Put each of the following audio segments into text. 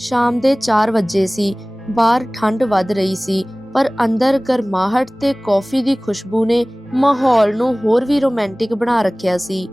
ਸ਼ਾਮ ਦੇ 4 ਵਜੇ ਸੀ। ਬਾਹਰ ਠੰਡ ਵੱਧ ਰਹੀ ਸੀ, ਪਰ ਅੰਦਰ ਗਰਮਾਹਟ ਤੇ ਕੌਫੀ ਦੀ ਖੁਸ਼ਬੂ ਨੇ ਮਾਹੌਲ ਨੂੰ ਹੋਰ ਵੀ ਰੋਮਾਂਟਿਕ ਬਣਾ ਰੱਖਿਆ ਸੀ।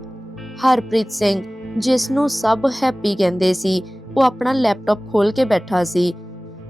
ਹਰਪ੍ਰੀਤ ਸਿੰਘ, ਜਿਸ ਨੂੰ ਸਭ ਹੈਪੀ ਕਹਿੰਦੇ ਸੀ, ਉਹ ਆਪਣਾ ਲੈਪਟਾਪ ਖੋਲ ਕੇ ਬੈਠਾ ਸੀ।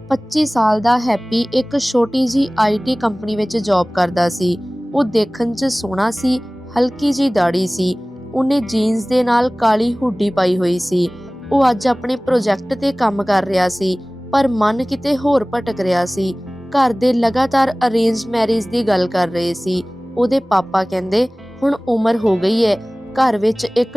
25 ਸਾਲ ਦਾ ਹੈਪੀ ਇੱਕ ਛੋਟੀ ਜੀ ਆਈਟੀ ਕੰਪਨੀ ਵਿੱਚ ਜੌਬ ਕਰਦਾ ਸੀ। ਉਹ ਦੇਖਣ 'ਚ ਸੋਹਣਾ ਸੀ, ਹਲਕੀ ਜੀ ਦਾੜੀ ਸੀ। ਉਹਨੇ ਜੀਨਸ ਦੇ ਨਾਲ ਕਾਲੀ ਹੁੱਡੀ ਪਾਈ ਹੋਈ ਸੀ। ਉਹ ਅੱਜ ਆਪਣੇ ਪ੍ਰੋਜੈਕਟ ਤੇ ਕੰਮ ਕਰ ਰਿਹਾ ਸੀ, ਪਰ ਮਨ ਕਿਤੇ ਹੋਰ ਭਟਕ ਰਿਹਾ ਸੀ। ਘਰ ਦੇ ਲਗਾਤਾਰ ਅਰੇਂਜ ਮੈਰਿਜ ਦੀ ਗੱਲ ਕਰ ਰਹੇ ਸੀ। ਉਹਦੇ ਪਾਪਾ ਕਹਿੰਦੇ, ਹੁਣ ਉਮਰ ਹੋ ਗਈ ਹੈ ਘਰ ਵਿੱਚ ਇੱਕ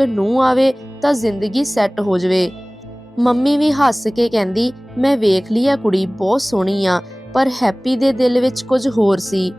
ਨੂੰਹ ਆਵੇ ਤਾਂ ਜ਼ਿੰਦਗੀ ਸੈੱਟ ਹੋ ਜਾਵੇ। ਮੰਮੀ ਵੀ ਹੱਸ ਕੇ ਕਹਿੰਦੀ, ਮੈਂ ਵੇਖ ਲਈ ਆ ਕੁੜੀ, ਬਹੁਤ ਸੋਹਣੀ ਆ, ਪਰ ਹੈਪੀ ਦੇ ਦਿਲ ਵਿੱਚ ਕੁਝ ਹੋਰ ਸੀ।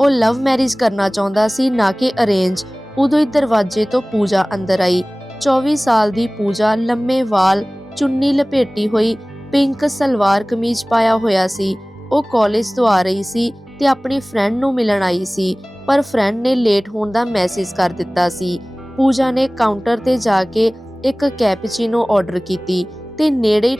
ਉਹ ਲਵ ਮੈਰਿਜ ਕਰਨਾ ਚਾਹੁੰਦਾ ਸੀ, ਨਾ ਕਿ ਅਰੇਂਜ ਉਦੋਂ ਹੀ ਦਰਵਾਜ਼ੇ ਤੋਂ ਪੂਜਾ ਅੰਦਰ ਆਈ। 24 ਸਾਲ ਦੀ ਪੂਜਾ ਲੰਮੇ ਵਾਲ, ਚੁੰਨੀ ਲਪੇਟੀ ਹੋਈ, ਪਿੰਕ ਸਲਵਾਰ ਕਮੀਜ਼ ਪਾਇਆ ਹੋਇਆ ਸੀ। ਉਹ ਕਾਲਜ ਤੋਂ ਆ ਰਹੀ ਸੀ ਤੇ ਆਪਣੀ ਫਰੈਂਡ ਨੂੰ ਮਿਲਣ ਆਈ ਸੀ, ਪਰ ਫਰੈਂਡ ਨੇ ਲੇਟ ਹੋਣ ਦਾ ਮੈਸੇਜ ਕਰ ਦਿੱਤਾ ਸੀ। ਪੂਜਾ ਨੇ ਕਾਊਂਟਰ ਤੇ ਜਾ ਕੇ ਇੱਕ ਕੈਪਚੀਨੋ ਆਰਡਰ ਕੀਤੀ ਤੇ ਨੇੜੇ ਹੀ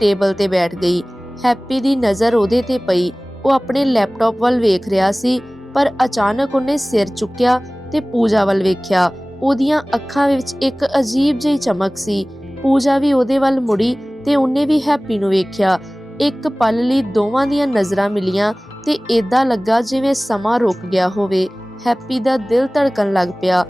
ਟੇਬਲ ਤੇ ਬੈਠ ਗਈ। ਹੈਪੀ ਦੀ ਨਜ਼ਰ ਉਹਦੇ ਤੇ ਪਈ। ਉਹ ਆਪਣੇ ਲੈਪਟਾਪ ਵੱਲ ਵੇਖ ਰਿਹਾ ਸੀ, ਪਰ ਅਚਾਨਕ ਉਹਨੇ ਸਿਰ ਚੁੱਕਿਆ ਤੇ ਪੂਜਾ ਵੱਲ ਵੇਖਿਆ। ਉਹਦੀਆਂ ਅੱਖਾਂ ਵਿੱਚ ਇੱਕ ਅਜੀਬ ਜਿਹੀ ਚਮਕ ਸੀ। ਪੂਜਾ ਵੀ ਉਹਦੇ ਵੱਲ ਮੁੜੀ ਤੇ ਉਹਨੇ ਵੀ ਹੈਪੀ ਨੂੰ ਵੇਖਿਆ। ਇੱਕ ਪਲ ਲਈ ਦੋਵਾਂ ਦੀਆਂ ਨਜ਼ਰਾਂ ਮਿਲੀਆਂ ਤੇ ਏਦਾਂ ਲੱਗਾ ਜਿਵੇਂ ਸਮਾਂ ਰੁਕ ਗਿਆ ਹੋਵੇ। ਹੈਪੀ ਦਾ ਦਿਲ ਧੜਕਣ ਲੱਗ ਪਿਆ।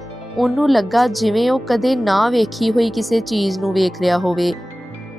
ਉਹਨੂੰ ਲੱਗਾ ਜਿਵੇਂ ਉਹ ਕਦੇ ਨਾ ਵੇਖੀ ਹੋਈ ਕਿਸੇ ਚੀਜ਼ ਨੂੰ ਵੇਖ ਰਿਹਾ ਹੋਵੇ।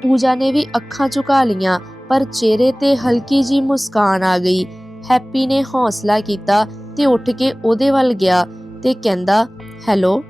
ਪੂਜਾ ਨੇ ਵੀ ਅੱਖਾਂ ਝੁਕਾ ਲੀਆਂ ਪਰ ਚਿਹਰੇ ਤੇ ਹਲਕੀ ਜੀ ਮੁਸਕਾਨ ਆ ਗਈ। ਹੈਪੀ ਨੇ ਹੌਸਲਾ ਕੀਤਾ ਤੇ ਉੱਠ ਕੇ ਉਹਦੇ ਵੱਲ ਗਿਆ ਤੇ ਕਹਿੰਦਾ, ਹੈਲੋ?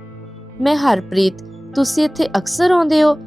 ਮੈਂ ਹਰਪ੍ਰੀਤ, ਤੁਸੀਂ ਇੱਥੇ ਅਕਸਰ ਆਉਂਦੇ ਹੋ?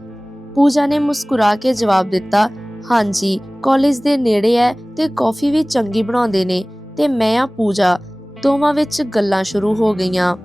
ਪੂਜਾ ਨੇ ਮੁਸਕਰਾ ਕੇ ਜਵਾਬ ਦਿੱਤਾ, ਹਾਂਜੀ, ਕਾਲਜ ਦੇ ਨੇੜੇ ਹੈ ਤੇ ਕਾਫੀ ਵੀ ਚੰਗੀ ਬਣਾਉਂਦੇ ਨੇ ਤੇ ਮੈਂ ਆ ਪੂਜਾ। ਦੋਵਾਂ ਵਿੱਚ ਗੱਲਾਂ ਸ਼ੁਰੂ ਹੋ ਗਈਆਂ।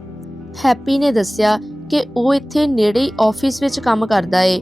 ਹੈਪੀ ਨੇ ਦੱਸਿਆ ਕਿ ਉਹ ਇੱਥੇ ਨੇੜੇ ਹੀ ਆਫਿਸ ਵਿੱਚ ਕੰਮ ਕਰਦਾ ਏ।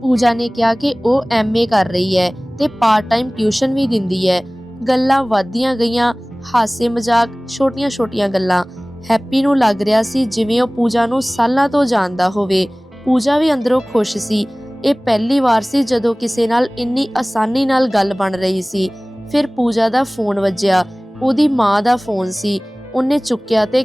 ਪੂਜਾ ਨੇ ਕਿਹਾ ਕਿ ਉਹ ਐਮਏ ਕਰ ਰਹੀ ਹੈ ਤੇ ਪਾਰਟ ਟਾਈਮ ਟਿਊਸ਼ਨ ਵੀ ਦਿੰਦੀ ਹੈ ਗੱਲਾਂ ਵਧਦੀਆਂ ਗਈਆਂ ਹਾਸੇ ਮਜ਼ਾਕ ਛੋਟੀਆਂ-ਛੋਟੀਆਂ ਗੱਲਾਂ। ਹੈਪੀ ਨੂੰ ਲੱਗ ਰਿਹਾ ਸੀ ਜਿਵੇਂ ਉਹ ਪੂਜਾ ਨੂੰ ਸਾਲਾਂ ਤੋਂ ਜਾਣਦਾ ਹੋਵੇ। ਪੂਜਾ ਵੀ ਅੰਦਰੋਂ ਖੁਸ਼ ਸੀ। ਇਹ ਪਹਿਲੀ ਵਾਰ ਸੀ ਜਦੋਂ ਕਿਸੇ ਨਾਲ ਇੰਨੀ ਆਸਾਨੀ ਨਾਲ ਗੱਲ ਬਣ ਰਹੀ ਸੀ। ਫਿਰ ਪੂਜਾ ਦਾ ਫੋਨ ਵੱਜਿਆ। ਉਹਦੀ ਮਾਂ ਦਾ ਫੋਨ ਸੀ। ਉਹਨੇ ਚੁੱਕਿਆ ਤੇ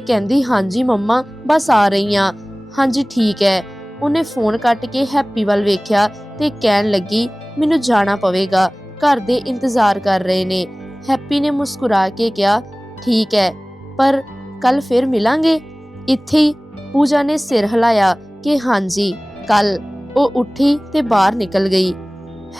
ਕਹਿੰਦੀ, ਹਾਂਜੀ ਮੰਮਾ, ਬਸ ਆ ਰਹੀ ਆ। ਹਾਂਜੀ, ਠੀਕ ਹੈ ਉਹਨੇ ਫੋਨ ਕੱਟ ਕੇ ਹੈਪੀ ਵੱਲ ਵੇਖਿਆ ਤੇ ਕਹਿਣ ਲੱਗੀ, ਮੈਨੂੰ ਜਾਣਾ ਪਵੇਗਾ। ਘਰ ਦੇ ਇੰਤਜ਼ਾਰ ਕਰ ਰਹੇ ਨੇ। ਹੈਪੀ ਨੇ ਮੁਸਕਰਾ ਕੇ ਕਿਹਾ, ਠੀਕ ਹੈ ਪਰ ਕੱਲ ਫਿਰ ਮਿਲਾਂਗੇ। ਇੱਥੇ ਹੀ ਪੂਜਾ ਨੇ ਸਿਰ ਹਿਲਾਇਆ ਕਿ ਹਾਂਜੀ ਕੱਲ ਉਹ ਉੱਠੀ ਤੇ ਬਾਹਰ ਨਿਕਲ ਗਈ।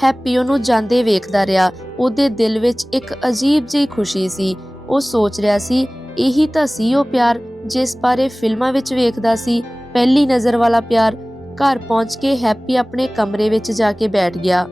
ਹੈਪੀ ਉਹਨੂੰ ਜਾਂਦੇ ਵੇਖਦਾ ਰਿਹਾ। ਉਹਦੇ ਦਿਲ ਵਿੱਚ ਇੱਕ ਅਜੀਬ ਜਿਹੀ ਖੁਸ਼ੀ ਸੀ। ਉਹ ਸੋਚ ਰਿਹਾ ਸੀ, ਇਹੀ ਤਾਂ ਸੀ ਉਹ ਪਿਆਰ, ਜਿਸ ਬਾਰੇ ਫਿਲਮਾਂ ਵਿੱਚ ਵੇਖਦਾ ਸੀ। ਪਹਿਲੀ ਨਜ਼ਰ ਵਾਲਾ ਪਿਆਰ। ਘਰ ਪਹੁੰਚ ਕੇ ਹੈਪੀ ਆਪਣੇ ਕਮਰੇ ਵਿੱਚ ਜਾ ਕੇ ਬੈਠ ਗਿਆ।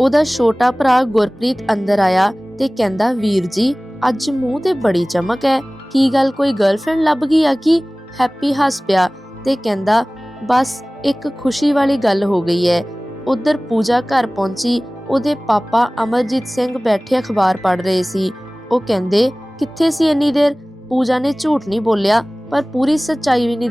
ਉਹਦਾ ਛੋਟਾ ਭਰਾ ਗੁਰਪ੍ਰੀਤ ਅੰਦਰ ਆਇਆ ਤੇ ਕਹਿੰਦਾ, ਵੀਰ ਜੀ, ਅੱਜ ਮੂੰਹ ਤੇ ਬੜੀ ਚਮਕ ਹੈ। ਕੀ ਗੱਲ ਕੋਈ ਗਰਲਫ੍ਰੈਂਡ ਲੱਭ ਗਈ ਆ ਕੀ ਹੈਪੀ ਹੱਸ ਪਿਆ ਤੇ ਕਹਿੰਦਾ, ਬਸ, ਇੱਕ ਖੁਸ਼ੀ ਵਾਲੀ ਗੱਲ ਹੋ ਗਈ ਹੈ ਉਧਰ ਪੂਜਾ ਘਰ ਪਹੁੰਚੀ, ਉਹਦੇ ਪਾਪਾ ਅਮਰਜੀਤ ਸਿੰਘ ਬੈਠੇ ਅਖਬਾਰ ਪੜ੍ਹ ਰਹੇ ਸੀ। ਉਹ ਕਹਿੰਦੇ, ਕਿੱਥੇ ਸੀ ਇੰਨੀ ਦੇਰ? ਪੂਜਾ ਨੇ ਝੂਠ ਨਹੀਂ ਬੋਲਿਆ, ਪਰ ਪੂਰੀ ਸੱਚਾਈ ਵੀ ਨਹੀਂ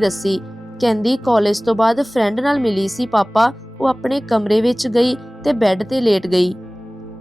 ਦੱਸੀ। ਕਹਿੰਦੀ, ਕਾਲਜ ਤੋਂ ਬਾਅਦ ਫਰੈਂਡ ਨਾਲ ਮਿਲੀ ਸੀ ਪਾਪਾ, ਉਹ ਆਪਣੇ ਕਮਰੇ ਵਿੱਚ ਗਈ ਤੇ ਬੈੱਡ ਤੇ ਲੇਟ ਗਈ।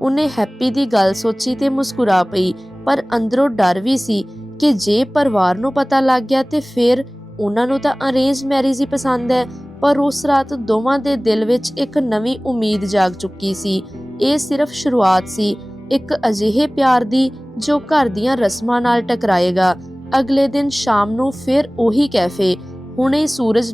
ਉਹਨੇ ਹੈਪੀ ਦੀ ਗੱਲ ਸੋਚੀ ਤੇ ਮੁਸਕਰਾ ਪਈ, ਪਰ ਅੰਦਰੋਂ ਡਰ ਵੀ ਸੀ ਕਿ ਜੇ ਪਰਿਵਾਰ ਨੂੰ ਪਤਾ ਲੱਗ ਗਿਆ ਤੇ ਫਿਰ ਉਹਨਾਂ ਨੂੰ ਤਾਂ ਅਰੇਂਜ ਮੈਰਿਜ ਹੀ ਪਸੰਦ ਹੈ, ਪਰ ਉਸ ਰਾਤ ਦੋਵਾਂ ਦੇ ਦਿਲ ਵਿੱਚ ਇੱਕ ਨਵੀਂ ਉਮੀਦ ਜਾਗ ਚੁੱਕੀ ਸੀ। ਇਹ ਸਿਰਫ ਸ਼ੁਰੂਆਤ ਸੀ, ਇੱਕ ਅਜਿਹੇ ਪਿਆਰ ਦੀ ਜੋ ਘਰ ਦੀਆਂ ਰਸਮਾਂ ਨਾਲ ਟਕਰਾਏਗਾ। ਅਗਲੇ ਦਿਨ ਸ਼ਾਮ ਨੂੰ ਫਿਰ ਉਹੀ ਕੈਫੇ, ਹੁਣੇ ਸੂਰਜ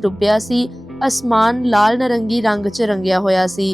ਡੁੱਬਿਆ ਸੀ, ਅਸਮਾਨ ਲਾਲ ਨਰੰਗੀ ਰੰਗ 'ਚ ਰੰਗਿਆ ਹੋਇਆ ਸੀ।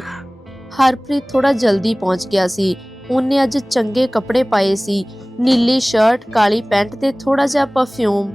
ਹਰਪ੍ਰੀਤ ਥੋੜਾ ਜਲਦੀ ਪਹੁੰਚ ਗਿਆ ਸੀ, ਉਹਨੇ ਅੱਜ ਚੰਗੇ ਕੱਪੜੇ ਪਾਏ ਸੀ। ਨੀਲੀ ਸ਼ਰਟ, ਕਾਲੀ ਪੈਂਟ ਤੇ ਥੋੜਾ ਜਿਹਾ ਪਰਫਿਊਮ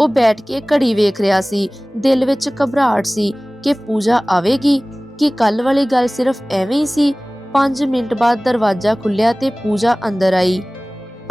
ਉਹ ਬੈਠ ਕੇ ਘੜੀ ਵੇਖ ਰਿਹਾ ਸੀ। ਦਿਲ ਵਿੱਚ ਘਬਰਾਹਟ ਸੀ ਕਿ ਪੂਜਾ ਆਵੇਗੀ? ਕਿ ਕੱਲ ਵਾਲੀ ਗੱਲ ਸਿਰਫ ਐਵੇਂ ਹੀ ਸੀ? 5 ਮਿੰਟ ਬਾਅਦ ਦਰਵਾਜ਼ਾ ਖੁੱਲਿਆ ਤੇ ਪੂਜਾ ਅੰਦਰ ਆਈ।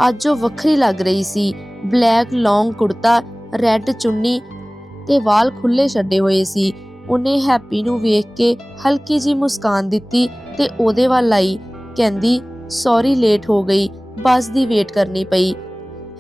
ਅੱਜ ਉਹ ਵੱਖਰੀ ਲੱਗ ਰਹੀ ਸੀ। ਬਲੈਕ, ਲੌਂਗ ਕੁੜਤਾ, ਰੈੱਡ ਚੁੰਨੀ ਤੇ ਵਾਲ ਖੁੱਲੇ ਛੱਡੇ ਹੋਏ ਸੀ। ਉਹਨੇ ਹੈਪੀ ਨੂੰ ਵੇਖ ਕੇ ਹਲਕੀ ਜੀ ਮੁਸਕਾਨ ਦਿੱਤੀ ਤੇ ਉਹਦੇ ਵੱਲ ਆਈ। ਕਹਿੰਦੀ ਸੌਰੀ ਲੇਟ ਹੋ ਗਈ। ਬੱਸ ਦੀ ਵੇਟ ਕਰਨੀ ਪਈ।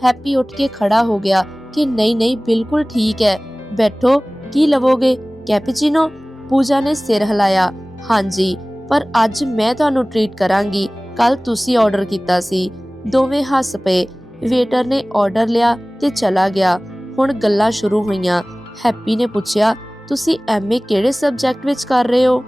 ਹੈਪੀ ਉੱਠ ਕੇ ਖੜਾ ਹੋ ਗਿਆ ਕਿ ਨਹੀਂ ਨਹੀਂ, ਬਿਲਕੁਲ ਠੀਕ ਹੈ। ਬੈਠੋ, ਕੀ ਲਵੋਗੇ? ਕੈਪਚੀਨੋ? ਪੂਜਾ ਨੇ ਸਿਰ ਹਿਲਾਇਆ। ਹਾਂਜੀ, ਪਰ ਅੱਜ ਮੈਂ ਤੁਹਾਨੂੰ ਟ੍ਰੀਟ ਕਰਾਂਗੀ। ਕੱਲ ਤੁਸੀਂ ਆਰਡਰ ਕੀਤਾ ਸੀ। ਦੋਵੇਂ ਹੱਸ ਪਏ। ਵੇਟਰ ਨੇ ਆਰਡਰ ਲਿਆ ਤੇ ਚਲਾ ਗਿਆ। ਹੁਣ ਗੱਲਾਂ ਸ਼ੁਰੂ ਹੋਈਆਂ। ਹੈਪੀ ਨੇ ਪੁੱਛਿਆ, ਤੁਸੀਂ ਐਮਏ ਕਿਹੜੇ ਸਬਜੈਕਟ ਵਿੱਚ ਕਰ ਰਹੇ ਹੋ?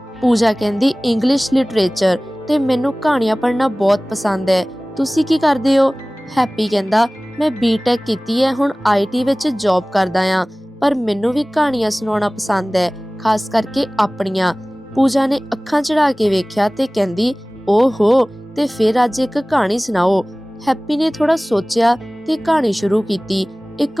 ਪੂਜਾ ਕਹਿੰਦੀ, ਇੰਗਲਿਸ਼ ਲਿਟਰੇਚਰ ਤੇ ਮੈਨੂੰ ਕਹਾਣੀਆਂ ਪੜ੍ਹਨਾ ਬਹੁਤ ਪਸੰਦ ਹੈ। ਤੁਸੀਂ ਕੀ ਕਰਦੇ ਹੋ? ਹੈਪੀ ਕਹਿੰਦਾ, ਮੈਂ ਬੀਟੈਕ ਕੀਤੀ ਹੈ, ਹੁਣ ਆਈਟੀ ਵਿੱਚ ਜੌਬ ਕਰਦਾ ਆ ਪਰ ਮੈਨੂੰ ਵੀ ਕਹਾਣੀਆਂ ਸੁਣਾਉਣਾ ਪਸੰਦ ਹੈ, ਖਾਸ ਕਰਕੇ ਆਪਣੀਆਂ। ਪੂਜਾ ਨੇ ਅੱਖਾਂ ਚੜਾ ਕੇ ਵੇਖਿਆ ਤੇ ਕਹਿੰਦੀ, ਓਹੋ, ਤੇ ਫਿਰ ਅੱਜ ਇੱਕ ਕਹਾਣੀ ਸੁਣਾਓ। ਹੈਪੀ ਨੇ ਥੋੜਾ ਸੋਚਿਆ ਤੇ ਕਹਾਣੀ ਸ਼ੁਰੂ ਕੀਤੀ, ਇੱਕ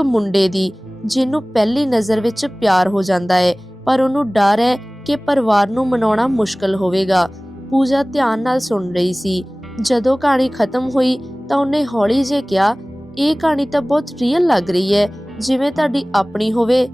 ਮੁੰਡੇ ਦੀ, ਜਿਹਨੂੰ ਪਹਿਲੀ ਨਜ਼ਰ ਵਿੱਚ ਪਿਆਰ ਹੋ ਜਾਂਦਾ ਹੈ, ਪਰ ਉਹਨੂੰ ਡਰ ਹੈ ਕਿ ਪਰਿਵਾਰ ਨੂੰ ਮਨਾਉਣਾ ਮੁਸ਼ਕਲ ਹੋਵੇਗਾ। ਪੂਜਾ ਧਿਆਨ ਨਾਲ ਸੁਣ ਰਹੀ ਸੀ। ਜਦੋਂ ਕਹਾਣੀ ਖਤਮ ਹੋਈ ਤਾਂ ਉਹਨੇ ਹੌਲੀ ਜਿਹੇ ਕਿਹਾ, ਇਹ ਕਹਾਣੀ ਤਾਂ ਬਹੁਤ ਰੀਅਲ ਲੱਗ ਰਹੀ ਹੈ, ਜਿਵੇਂ ਤੁਹਾਡੀ ਆਪਣੀ ਹੋਵੇ।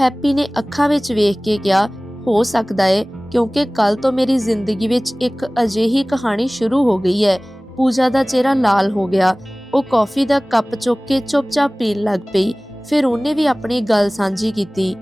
ਹੈਪੀ ਨੇ ਅੱਖਾਂ ਵਿੱਚ ਵੇਖ ਕੇ ਕਿਹਾ, ਹੋ ਸਕਦਾ ਹੈ ਕਿਉਂਕਿ ਕੱਲ ਤੋਂ ਮੇਰੀ ਜ਼ਿੰਦਗੀ ਵਿੱਚ ਇੱਕ ਅਜਿਹੀ ਕਹਾਣੀ ਸ਼ੁਰੂ ਹੋ ਗਈ ਹੈ। ਪੂਜਾ ਦਾ ਚਿਹਰਾ ਲਾਲ ਹੋ ਗਿਆ, ਉਹ ਕੌਫੀ ਦਾ ਕੱਪ ਚੁੱਕ ਕੇ ਚੁੱਪਚਾਪ ਪੀਣ ਲੱਗ ਪਈ, ਫਿਰ ਉਹਨੇ ਵੀ ਆਪਣੀ ਗੱਲ ਸਾਂਝੀ ਕੀਤੀ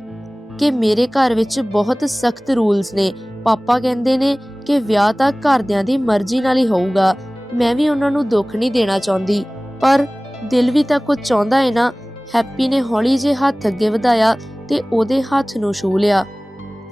ਕਿ ਮੇਰੇ ਘਰ ਵਿੱਚ ਬਹੁਤ ਸਖਤ ਰੂਲਸ ਨੇ, ਪਾਪਾ ਕਹਿੰਦੇ ਨੇ ਕਿ ਵਿਆਹ ਤਾਂ ਘਰਦਿਆਂ ਦੀ ਮਰਜ਼ੀ ਨਾਲ ਹੀ ਹੋਊਗਾ। ਮੈਂ ਵੀ ਉਹਨਾਂ ਨੂੰ ਦੁੱਖ ਨਹੀਂ ਦੇਣਾ ਚਾਹੁੰਦੀ। ਪਰ ਦਿਲ ਵੀ ਤਾਂ ਕੁਝ ਚਾਹੁੰਦਾ ਹੈ ਨਾ। ਹੈਪੀ ਨੇ ਹੌਲੀ ਜਿਹੇ ਹੱਥ ਅੱਗੇ ਵਧਾਇਆ ਤੇ ਉਹਦੇ ਹੱਥ ਨੂੰ ਛੂ ਲਿਆ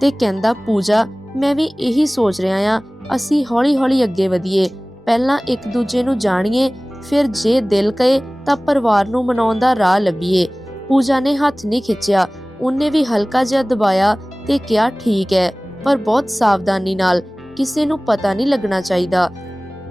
ਤੇ ਕਹਿੰਦਾ, ਪੂਜਾ, ਮੈਂ ਵੀ ਇਹੀ ਸੋਚ ਰਿਹਾ ਆ। ਅਸੀਂ ਹੌਲੀ-ਹੌਲੀ ਅੱਗੇ ਵਧੀਏ। ਪਹਿਲਾਂ ਇੱਕ ਦੂਜੇ ਨੂੰ ਜਾਣੀਏ, ਫਿਰ ਜੇ ਦਿਲ ਕਹੇ ਤਾਂ ਪਰਿਵਾਰ ਨੂੰ ਮਨਾਉਣ ਦਾ ਰਾਹ ਲੱਭੀਏ। ਪੂਜਾ ਨੇ ਹੱਥ ਨਹੀਂ ਖਿੱਚਿਆ। ਉਹਨੇ ਵੀ ਹਲਕਾ ਜਿਹਾ ਦਬਾਇਆ ਤੇ ਕਿਹਾ, ਠੀਕ ਹੈ, ਪਰ ਬਹੁਤ ਸਾਵਧਾਨੀ ਨਾਲ। ਕਿਸੇ ਨੂੰ ਪਤਾ ਨਹੀਂ ਲੱਗਣਾ ਚਾਹੀਦਾ।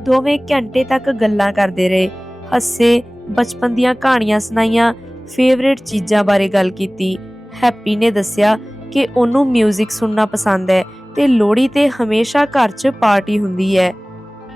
ਦੋਵੇਂ ਘੰਟੇ ਤੱਕ ਗੱਲਾਂ ਕਰਦੇ ਰਹੇ। ਹੱਸੇ, ਬਚਪਨ ਦੀਆਂ ਕਹਾਣੀਆਂ ਸੁਣਾਈਆਂ ਫੇਵਰੇਟ ਚੀਜ਼ਾਂ ਬਾਰੇ ਗੱਲ ਕੀਤੀ। ਹੈਪੀ ਨੇ ਦੱਸਿਆ ਕਿ ਉਹਨੂੰ 뮤직 ਸੁਣਨਾ ਪਸੰਦ ਹੈ ਤੇ ਲੋਹੜੀ ਤੇ ਹਮੇਸ਼ਾ ਘਰ 'ਚ ਪਾਰਟੀ ਹੁੰਦੀ ਹੈ।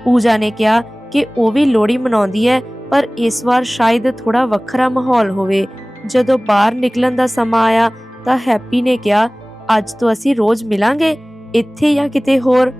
ਪੂਜਾ ਨੇ ਕਿਹਾ ਕਿ ਉਹ ਵੀ ਲੋਹੜੀ ਮਨਾਉਂਦੀ ਹੈ, ਪਰ ਇਸ ਵਾਰ ਸ਼ਾਇਦ ਥੋੜਾ ਵੱਖਰਾ ਮਾਹੌਲ ਹੋਵੇ। ਜਦੋਂ ਬਾਹਰ ਨਿਕਲਣ ਦਾ ਸਮਾਂ ਆਇਆ ਤਾਂ ਹੈਪੀ ਨੇ ਕਿਹਾ, ਅੱਜ ਤੋਂ ਅਸੀਂ ਰੋਜ਼ ਮਿਲਾਂਗੇ? ਇੱਥੇ ਜਾਂ ਕਿਤੇ ਹੋਰ?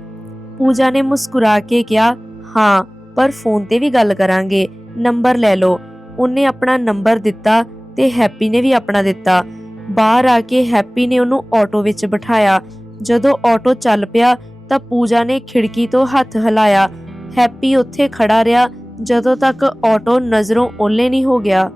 ਪੂਜਾ ਨੇ ਮੁਸਕਰਾ ਕੇ ਕਿਹਾ, ਹਾਂ, ਪਰ ਫੋਨ ਤੇ ਵੀ ਗੱਲ ਕਰਾਂਗੇ। ਨੰਬਰ ਲੈ ਲਓ। ਉਹਨੇ ਆਪਣਾ ਨੰਬਰ ਦਿੱਤਾ ਤੇ ਹੈਪੀ ਨੇ ਵੀ ਆਪਣਾ ਦਿੱਤਾ। ਬਾਹਰ ਆ ਕੇ ਹੈਪੀ ਨੇ ਉਹਨੂੰ ਆਟੋ ਵਿੱਚ ਬਿਠਾਇਆ। ਜਦੋਂ ਆਟੋ ਚੱਲ ਪਿਆ ਤਾਂ ਪੂਜਾ ਨੇ ਖਿੜਕੀ ਤੋਂ ਹੱਥ ਹਿਲਾਇਆ। ਹੈਪੀ ਉੱਥੇ ਖੜਾ ਰਿਹਾ, ਜਦੋਂ ਤੱਕ ਆਟੋ ਨਜ਼ਰੋਂ ਓਲੇ ਨਹੀਂ ਹੋ ਗਿਆ।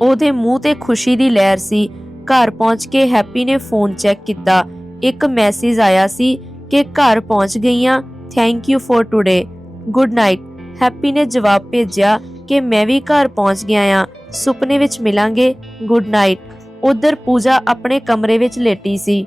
ਉਹਦੇ ਮੂੰਹ ਤੇ ਖੁਸ਼ੀ ਦੀ ਲਹਿਰ ਸੀ। ਘਰ ਪਹੁੰਚ ਕੇ ਹੈਪੀ ਨੇ ਫੋਨ ਚੈੱਕ ਕੀਤਾ। ਇੱਕ ਮੈਸੇਜ ਆਇਆ ਸੀ ਕਿ ਘਰ ਪਹੁੰਚ ਗਈਆਂ। Thank you for today good night Happy ਨੇ ਜਵਾਬ ਭੇਜਿਆ ਕਿ ਮੈਂ ਵੀ ਘਰ ਪਹੁੰਚ ਗਿਆ ਆ ਸੁਪਨੇ ਵਿੱਚ ਮਿਲਾਂਗੇ। ਗੁੱਡ ਨਾਈਟ ਉਧਰ ਪੂਜਾ ਆਪਣੇ ਕਮਰੇ ਵਿੱਚ ਲੇਟੀ ਸੀ।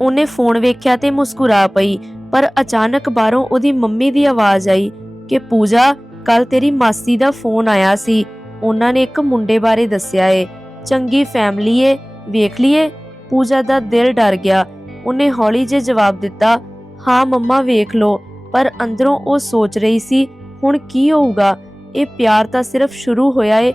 ਉਹਨੇ ਫੋਨ ਵੇਖਿਆ ਤੇ ਮੁਸਕਰਾ ਪਈ, ਪਰ ਅਚਾਨਕ ਬਾਹਰੋਂ ਉਹਦੀ ਮੰਮੀ ਦੀ ਆਵਾਜ਼ ਆਈ ਕਿ, ਪੂਜਾ ਕੱਲ ਤੇਰੀ ਮਾਸੀ ਦਾ ਫੋਨ ਆਇਆ ਸੀ। ਉਹਨਾਂ ਨੇ ਇੱਕ ਮੁੰਡੇ ਬਾਰੇ ਦੱਸਿਆ ਏ। ਚੰਗੀ ਫੈਮਿਲੀ ਏ। ਵੇਖ ਲਈਏ। ਪੂਜਾ ਦਾ ਦਿਲ ਡਰ ਗਿਆ। ਉਹਨੇ ਹੌਲੀ ਜੇ ਜਵਾਬ ਦਿੱਤਾ, ਹਾਂ, ਮੰਮਾ, ਵੇਖ ਲੋ ਪਰ ਅੰਦਰੋਂ ਉਹ ਸੋਚ ਰਹੀ ਸੀ, ਹੁਣ ਕੀ ਹੋਊਗਾ? ਇਹ ਪਿਆਰ ਤਾਂ ਸਿਰਫ ਸ਼ੁਰੂ ਹੋਇਆ ਏ,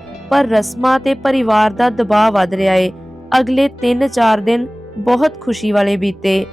ਪਰ ਰਸਮਾਂ ਤੇ ਪਰਿਵਾਰ ਦਾ ਦਬਾਅ ਵੱਧ ਰਿਹਾ ਏ। ਅਗਲੇ 3-4 ਦਿਨ ਬਹੁਤ ਖੁਸ਼ੀ ਵਾਲੇ ਬੀਤੇ।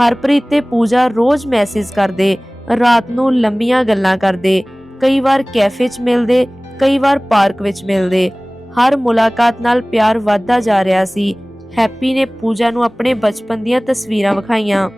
ਹਰਪ੍ਰੀਤ ਤੇ ਪੂਜਾ ਰੋਜ਼ ਮੈਸੇਜ ਕਰਦੇ, ਰਾਤ ਨੂੰ ਲੰਬੀਆਂ ਗੱਲਾਂ ਕਰਦੇ, ਕਈ ਵਾਰ ਕੈਫੇ 'ਚ ਮਿਲਦੇ, ਕਈ ਵਾਰ ਪਾਰਕ ਵਿੱਚ ਮਿਲਦੇ। ਹਰ ਮੁਲਾਕਾਤ ਨਾਲ ਪਿਆਰ ਵੱਧਦਾ ਜਾ ਰਿਹਾ ਸੀ। ਹੈਪੀ ਨੇ ਪੂਜਾ ਨੂੰ ਆਪਣੇ ਬਚਪਨ ਦੀਆਂ ਤਸਵੀਰਾਂ ਵਿਖਾਈਆਂ।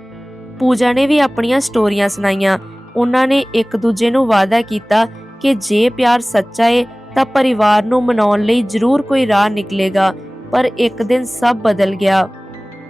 ਪੂਜਾ ਨੇ ਵੀ ਆਪਣੀਆਂ ਸਟੋਰੀਆਂ ਸੁਣਾਈਆਂ। ਉਹਨਾਂ ਨੇ ਇੱਕ ਦੂਜੇ ਨੂੰ ਵਾਅਦਾ ਕੀਤਾ ਕਿ ਜੇ ਪਿਆਰ ਸੱਚਾ ਏ, ਤਾਂ ਪਰਿਵਾਰ ਨੂੰ ਮਨਾਉਣ ਲਈ ਜ਼ਰੂਰ ਕੋਈ ਰਾਹ ਨਿਕਲੇਗਾ, ਪਰ ਇੱਕ ਦਿਨ ਸਭ ਬਦਲ ਗਿਆ।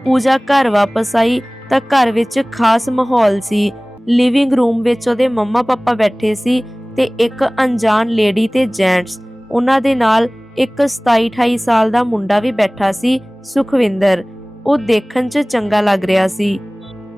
ਪੂਜਾ ਘਰ ਵਾਪਸ ਆਈ ਤਾਂ ਘਰ ਵਿੱਚ ਖਾਸ ਮਾਹੌਲ ਸੀ। ਲਿਵਿੰਗ ਰੂਮ ਵਿੱਚ ਉਹਦੇ ਮੰਮਾ ਪਾਪਾ ਬੈਠੇ ਸੀ ਤੇ ਇੱਕ ਅਣਜਾਣ ਲੇਡੀ ਤੇ ਜੈਂਟਸ। ਉਹਨਾਂ ਦੇ ਨਾਲ ਇੱਕ 27-28 ਸਾਲ ਦਾ ਮੁੰਡਾ ਵੀ ਬੈਠਾ ਸੀ, ਸੁਖਵਿੰਦਰ। ਉਹ ਦੇਖਣ 'ਚ ਚੰਗਾ ਲੱਗ ਰਿਹਾ ਸੀ।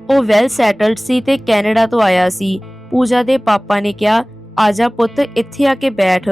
ਉਹ ਵੈਲ ਸੈਟਲਡ ਸੀ ਤੇ ਕੈਨੇਡਾ ਤੋਂ ਆਇਆ ਸੀ। ਪੂਜਾ ਦੇ ਪਾਪਾ ਨੇ ਕਿਹਾ, ਆਜਾ ਪੁੱਤ, ਇੱਥੇ ਆ ਕੇ ਬੈਠ।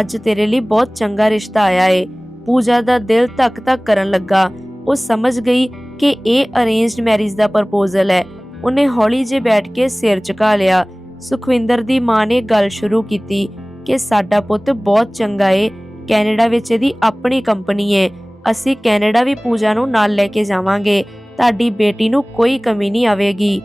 ਅੱਜ ਤੇਰੇ ਲਈ ਬਹੁਤ ਚੰਗਾ ਰਿਸ਼ਤਾ ਆਇਆ ਏ। ਪੂਜਾ ਦਾ ਦਿਲ ਧੱਕ ਧੱਕ ਕਰਨ ਲੱਗਾ। ਉਹ ਸਮਝ ਗਈ ਕਿ ਇਹ ਅਰੇਂਜਡ ਮੈਰਿਜ ਦਾ ਪ੍ਰਪੋਜ਼ਲ ਹੈ। ਉਹਨੇ ਹੌਲੀ ਜੇ ਬੈਠ ਕੇ ਸਿਰ ਝੁਕਾ ਲਿਆ। ਸੁਖਵਿੰਦਰ ਦੀ ਮਾਂ ਨੇ ਗੱਲ ਸ਼ੁਰੂ ਕੀਤੀ ਕਿ ਸਾਡਾ ਪੁੱਤ ਬਹੁਤ ਚੰਗਾ ਏ। ਕੈਨੇਡਾ ਵਿੱਚ ਇਹਦੀ ਆਪਣੀ ਕੰਪਨੀ ਏ। ਅਸੀਂ ਕੈਨੇਡਾ ਵੀ ਪੂਜਾ ਨੂੰ ਨਾਲ ਲੈ ਕੇ ਜਾਵਾਂਗੇ। ਤੁਹਾਡੀ ਬੇਟੀ ਨੂੰ ਕੋਈ ਕਮੀ ਨਹੀਂ ਆਵੇਗੀ।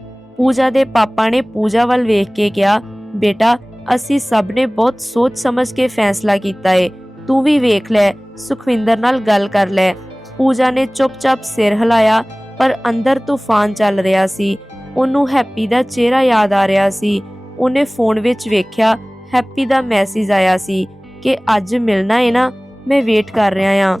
ਪੂਜਾ ਦੇ ਪਾਪਾ ਨੇ ਪੂਜਾ ਵੱਲ ਵੇਖ ਕੇ ਕਿਹਾ, ਬੇਟਾ, ਅਸੀਂ ਸਭ ਨੇ ਬਹੁਤ ਸੋਚ ਸਮਝ ਕੇ ਫੈਸਲਾ ਕੀਤਾ ਏ। ਤੂੰ ਵੀ ਵੇਖ ਲੈ, ਸੁਖਵਿੰਦਰ ਨਾਲ ਗੱਲ ਕਰ ਲੈ। ਪੂਜਾ ਨੇ ਚੁੱਪਚਾਪ ਸਿਰ ਹਿਲਾਇਆ, ਪਰ ਅੰਦਰ ਤੂਫਾਨ ਚੱਲ ਰਿਹਾ ਸੀ। ਉਹਨੂੰ ਹੈਪੀ ਦਾ ਚਿਹਰਾ ਯਾਦ ਆ ਰਿਹਾ ਸੀ। ਉਹਨੇ ਫੋਨ ਵਿੱਚ ਵੇਖਿਆ, ਹੈਪੀ ਦਾ ਮੈਸੇਜ ਆਇਆ ਸੀ ਕਿ ਅੱਜ ਮਿਲਣਾ ਹੈ ਨਾ, ਮੈਂ ਵੇਟ ਕਰ ਰਿਹਾ ਆ।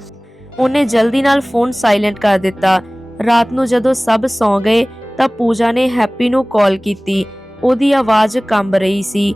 ਉਹਨੇ ਜਲਦੀ ਨਾਲ ਫੋਨ ਸਾਇਲੈਂਟ ਕਰ ਦਿੱਤਾ। ਰਾਤ ਨੂੰ ਜਦੋਂ ਸਭ ਸੌਂ ਗਏ ਤਾਂ ਪੂਜਾ ਨੇ ਹੈਪੀ ਨੂੰ ਕਾਲ ਕੀਤੀ। ਉਹਦੀ ਆਵਾਜ਼ ਕੰਬ ਰਹੀ ਸੀ।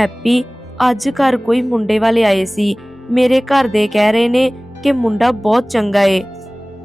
ਹੈਪੀ, ਅੱਜ ਘਰ ਕੋਈ ਮੁੰਡੇ ਵਾਲੇ ਆਏ ਸੀ। ਮੇਰੇ ਘਰ ਦੇ ਕਹਿ ਰਹੇ ਨੇ ਕਿ ਮੁੰਡਾ ਬਹੁਤ ਚੰਗਾ ਏ,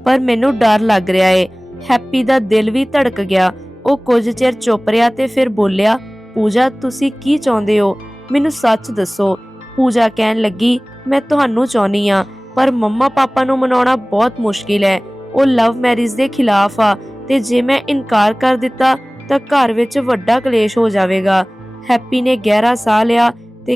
ਪਰ ਮੈਨੂੰ ਡਰ ਲੱਗ ਰਿਹਾ ਏ। ਹੈਪੀ ਦਾ ਦਿਲ ਵੀ ਧੜਕ ਗਿਆ। ਉਹ ਕੁਝ ਚਿਰ ਚੁੱਪ ਰਿਹਾ ਤੇ ਫਿਰ ਬੋਲਿਆ, ਪੂਜਾ, ਤੁਸੀਂ ਕੀ ਚਾਹੁੰਦੇ ਹੋ? ਮੈਨੂੰ ਸੱਚ ਦੱਸੋ। ਪੂਜਾ ਕਹਿਣ ਲੱਗੀ, ਮੈਂ ਤੁਹਾਨੂੰ ਚਾਹੁੰਦੀ ਆ ਪਰ ਮੰਮਾ ਪਾਪਾ ਨੂੰ ਮਨਾਉਣਾ ਬਹੁਤ ਮੁਸ਼ਕਿਲ ਹੈ। ਉਹ ਲਵ ਮੈਰਿਜ ਦੇ ਖਿਲਾਫ ਆ ਤੇ ਜੇ ਮੈਂ ਇਨਕਾਰ ਕਰ ਦਿੱਤਾ ਤਾਂ ਘਰ ਵਿੱਚ ਵੱਡਾ ਕਲੇਸ਼ ਹੋ ਜਾਵੇਗਾ। ਹੈਪੀ ਨੇ ਗਹਿਰਾ ਸਾਹ ਲਿਆ ਤੇ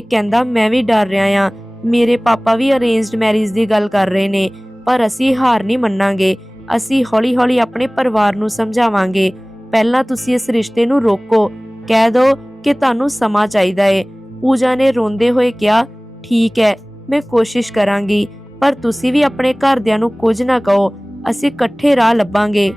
ਕਹਿੰਦਾ, ਮੈਂ ਵੀ ਡਰ ਰਿਹਾ ਆ ਮੇਰੇ ਪਾਪਾ ਵੀ ਅਰੇਂਜਡ ਮੈਰਿਜ ਦੀ ਗੱਲ ਕਰ ਰਹੇ ਨੇ, ਪਰ ਅਸੀਂ ਹਾਰ ਨਹੀਂ ਮੰਨਾਂਗੇ। ਅਸੀਂ ਹੌਲੀ-ਹੌਲੀ ਆਪਣੇ ਪਰਿਵਾਰ ਨੂੰ ਸਮਝਾਵਾਂਗੇ। ਪਹਿਲਾਂ ਤੁਸੀਂ ਇਸ ਰਿਸ਼ਤੇ ਨੂੰ ਰੋਕੋ। ਕਹਿ ਦਿਓ ਕਿ ਤੁਹਾਨੂੰ ਸਮਾਂ ਚਾਹੀਦਾ ਏ। ਪੂਜਾ ਨੇ ਰੋਂਦੇ ਹੋਏ ਕਿਹਾ, ਠੀਕ ਹੈ, ਮੈਂ ਕੋਸ਼ਿਸ਼ ਕਰਾਂਗੀ, ਪਰ ਤੁਸੀਂ ਵੀ ਆਪਣੇ ਘਰਦਿਆਂ ਨੂੰ ਕੁਝ ਨਾ ਕਹੋ। ਅਸੀਂ ਇਕੱਠੇ ਰਾਹ ਲੱਭਾਂਗੇ।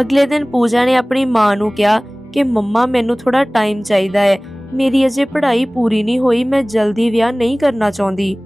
ਅਗਲੇ ਦਿਨ ਪੂਜਾ ਨੇ ਆਪਣੀ ਮਾਂ ਨੂੰ ਕਿਹਾ ਕਿ ਮੰਮਾ, ਮੈਨੂੰ ਥੋੜਾ ਟਾਈਮ ਚਾਹੀਦਾ ਹੈ। ਮੇਰੀ ਅਜੇ ਪੜ੍ਹਾਈ ਪੂਰੀ ਨਹੀਂ ਹੋਈ, ਮੈਂ ਜਲਦੀ ਵਿਆਹ ਨਹੀਂ ਕਰਨਾ ਚਾਹੁੰਦੀ।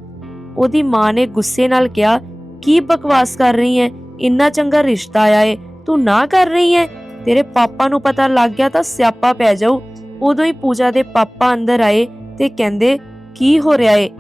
ਉਹਦੀ ਮਾਂ ਨੇ ਗੁੱਸੇ ਨਾਲ ਕਿਹਾ, ਕੀ ਬਕਵਾਸ ਕਰ ਰਹੀ ਹੈ ਇੰਨਾ ਚੰਗਾ ਰਿਸ਼ਤਾ ਆਇਆ ਏ। ਤੂੰ ਨਾ ਕਰ ਰਹੀ ਹੈ ਤੇਰੇ ਪਾਪਾ ਨੂੰ ਪਤਾ ਲੱਗ ਗਿਆ ਤਾਂ ਸਿਆਪਾ ਪੈ ਜਾਊ। ਉਦੋਂ ਹੀ ਪੂਜਾ ਦੇ ਪਾਪਾ ਅੰਦਰ ਆਏ ਤੇ ਕਹਿੰਦੇ, ਕੀ ਹੋ ਰਿਹਾ ਏ?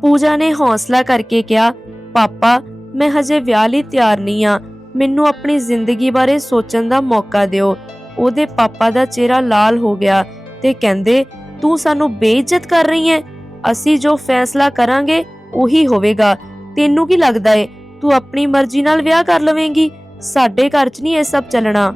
ਪੂਜਾ ਨੇ ਹੌਸਲਾ ਕਰਕੇ ਕਿਹਾ, ਪਾਪਾ ਮੈਂ ਹਜੇ ਵਿਆਹ ਲਈ ਤਿਆਰ ਨਹੀਂ ਆ ਮੈਨੂੰ ਆਪਣੀ ਜ਼ਿੰਦਗੀ ਬਾਰੇ ਸੋਚਣ ਦਾ ਮੌਕਾ ਦਿਓ। ਉਹਦੇ ਪਾਪਾ ਦਾ ਚਿਹਰਾ ਲਾਲ ਹੋ ਗਿਆ ਤੇ ਕਹਿੰਦੇ, ਤੂੰ ਸਾਨੂੰ ਬੇਇੱਜ਼ਤ ਕਰ ਰਹੀ ਹੈ। ਅਸੀਂ ਜੋ ਫੈਸਲਾ ਕਰਾਂਗੇ, ਉਹੀ ਹੋਵੇਗਾ। ਤੈਨੂੰ ਕੀ ਲੱਗਦਾ ਏ? ਤੂੰ ਆਪਣੀ ਮਰਜ਼ੀ ਨਾਲ ਵਿਆਹ ਕਰ ਲਵੇਂਗੀ। ਸਾਡੇ ਘਰ 'ਚ ਨਹੀਂ ਇਹ ਸਭ ਚੱਲਣਾ।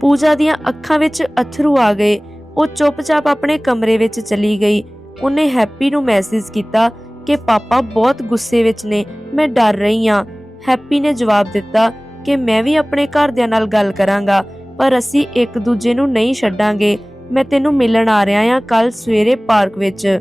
ਪੂਜਾ ਦੀਆਂ ਅੱਖਾਂ ਵਿੱਚ ਅਥਰੂ ਆ ਗਏ। ਉਹ ਚੁੱਪਚਾਪ ਆਪਣੇ ਕਮਰੇ ਵਿੱਚ ਚਲੀ ਗਈ। ਉਹਨੇ ਹੈਪੀ ਨੂੰ ਮੈਸੇਜ ਕੀਤਾ ਕਿ ਪਾਪਾ ਬਹੁਤ ਗੁੱਸੇ ਵਿੱਚ ਨੇ, ਮੈਂ ਡਰ ਰਹੀ ਹਾਂ। ਹੈਪੀ ਨੇ ਜਵਾਬ ਦਿੱਤਾ ਕਿ ਮੈਂ ਵੀ ਆਪਣੇ ਘਰਦਿਆਂ ਨਾਲ ਗੱਲ ਕਰਾਂਗਾ, ਪਰ ਅਸੀਂ ਇੱਕ ਦੂਜੇ ਨੂੰ ਨਹੀਂ ਛੱਡਾਂਗੇ। ਮੈਂ ਤੈਨੂੰ ਮਿਲਣ ਆ ਰਿਹਾ ਹਾਂ ਕੱਲ ਸਵੇਰੇ ਪਾਰਕ ਵਿੱਚ।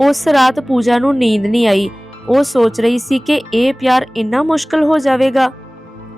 ਉਸ ਰਾਤ ਪੂਜਾ ਨੂੰ ਨੀਂਦ ਨਹੀਂ ਆਈ। ਉਹ ਸੋਚ ਰਹੀ ਸੀ ਕਿ ਇਹ ਪਿਆਰ ਇੰਨਾ ਮੁਸ਼ਕਲ ਹੋ ਜਾਵੇਗਾ।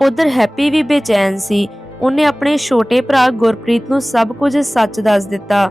ਉਧਰ ਹੈਪੀ ਵੀ ਬੇਚੈਨ ਸੀ। ਉਹਨੇ ਆਪਣੇ ਛੋਟੇ ਭਰਾ ਗੁਰਪ੍ਰੀਤ ਨੂੰ ਸਭ ਕੁਝ ਸੱਚ ਦੱਸ ਦਿੱਤਾ।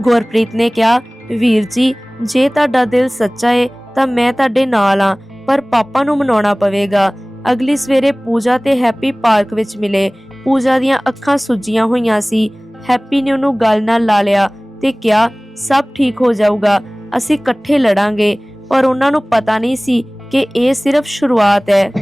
ਗੁਰਪ੍ਰੀਤ ਨੇ ਕਿਹਾ, ਵੀਰ ਜੀ ਜੇ ਤੁਹਾਡਾ ਦਿਲ ਸੱਚਾ ਏ, ਤਾਂ ਮੈਂ ਤੁਹਾਡੇ ਨਾਲ ਆ, ਪਰ ਪਾਪਾ ਨੂੰ ਮਨਾਉਣਾ ਪਵੇਗਾ। ਅਗਲੀ ਸਵੇਰੇ ਪੂਜਾ ਤੇ ਹੈਪੀ ਪਾਰਕ ਵਿੱਚ ਮਿਲੇ। ਪੂਜਾ ਦੀਆਂ ਅੱਖਾਂ ਸੁੱਜੀਆਂ ਹੋਈਆਂ ਸੀ। ਹੈਪੀ ਨੇ ਉਹਨੂੰ ਗੱਲ ਨਾਲ ਲਾ ਲਿਆ ਤੇ ਕਿਹਾ, ਸਭ ਠੀਕ ਹੋ ਜਾਊਗਾ, ਅਸੀਂ ਇਕੱਠੇ ਲੜਾਂਗੇ। ਪਰ ਉਹਨਾਂ ਨੂੰ ਪਤਾ ਨਹੀਂ ਸੀ ਕਿ ਇਹ ਸਿਰਫ ਸ਼ੁਰੂਆਤ ਹੈ।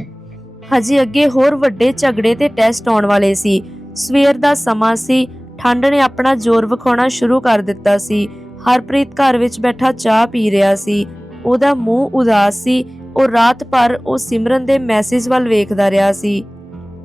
ਹਜੇ ਅੱਗੇ ਹੋਰ ਵੱਡੇ ਝਗੜੇ ਤੇ ਟੈਸਟ ਆਉਣ ਵਾਲੇ ਸੀ। ਸਵੇਰ ਦਾ ਸਮਾਂ ਸੀ। ਠੰਡ ਨੇ ਆਪਣਾ ਜ਼ੋਰ ਵਿਖਾਉਣਾ ਸ਼ੁਰੂ ਕਰ ਦਿੱਤਾ ਸੀ। ਹਰਪ੍ਰੀਤ ਘਰ ਵਿੱਚ ਬੈਠਾ ਚਾਹ ਪੀ ਰਿਹਾ ਸੀ। ਉਹਦਾ ਮੂੰਹ ਉਦਾਸ ਸੀ। ਉਹ ਰਾਤ ਭਰ ਉਹ ਸਿਮਰਨ ਦੇ ਮੈਸੇਜ ਵੱਲ ਵੇਖਦਾ ਰਿਹਾ ਸੀ।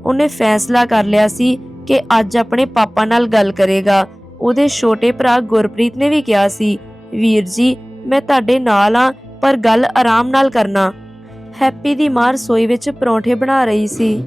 ਉਹਨੇ ਫੈਸਲਾ ਕਰ ਲਿਆ ਸੀ ਕਿ ਅੱਜ ਆਪਣੇ ਪਾਪਾ ਨਾਲ ਗੱਲ ਕਰੇਗਾ। ਉਹਦੇ ਛੋਟੇ ਭਰਾ ਗੁਰਪ੍ਰੀਤ ਨੇ ਵੀ ਕਿਹਾ ਸੀ, ਵੀਰ ਜੀ, ਮੈਂ ਤੁਹਾਡੇ ਨਾਲ ਆ ਪਰ ਗੱਲ ਆਰਾਮ ਨਾਲ ਕਰਨਾ। ਹੈਪੀ ਦੀ ਮਾਂ ਰਸੋਈ ਵਿੱਚ ਪਰੌਂਠੇ ਬਣਾ ਰਹੀ ਸੀ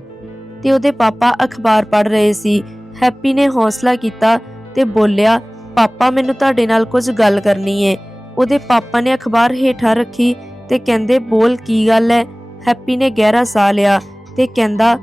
ਤੇ ਉਹਦੇ ਪਾਪਾ ਅਖਬਾਰ ਪੜ੍ਹ ਰਹੇ ਸੀ। ਹੈਪੀ ਨੇ ਹੌਸਲਾ ਕੀਤਾ ਤੇ ਬੋਲਿਆ ਪਾਪਾ ਮੈਨੂੰ ਤੁਹਾਡੇ ਨਾਲ ਕੁਝ ਗੱਲ ਕਰਨੀ ਏ। ਉਹਦੇ ਪਾਪਾ ਨੇ ਅਖਬਾਰ ਹੇਠਾਂ ਰੱਖੀ ਤੇ ਕਹਿੰਦੇ, ਬੋਲ ਕੀ ਗੱਲ ਹੈ ਹੈਪੀ ਨੇ ਗਹਿਰਾ ਸਾਹ ਲਿਆ ਤੇ ਕਹਿੰਦਾ,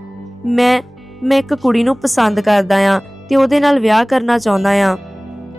ਮੈਂ ਮੈਂ ਇੱਕ ਕੁੜੀ ਨੂੰ ਪਸੰਦ ਕਰਦਾ ਆ ਤੇ ਉਹਦੇ ਨਾਲ ਵਿਆਹ ਕਰਨਾ ਚਾਹੁੰਦਾ ਆ।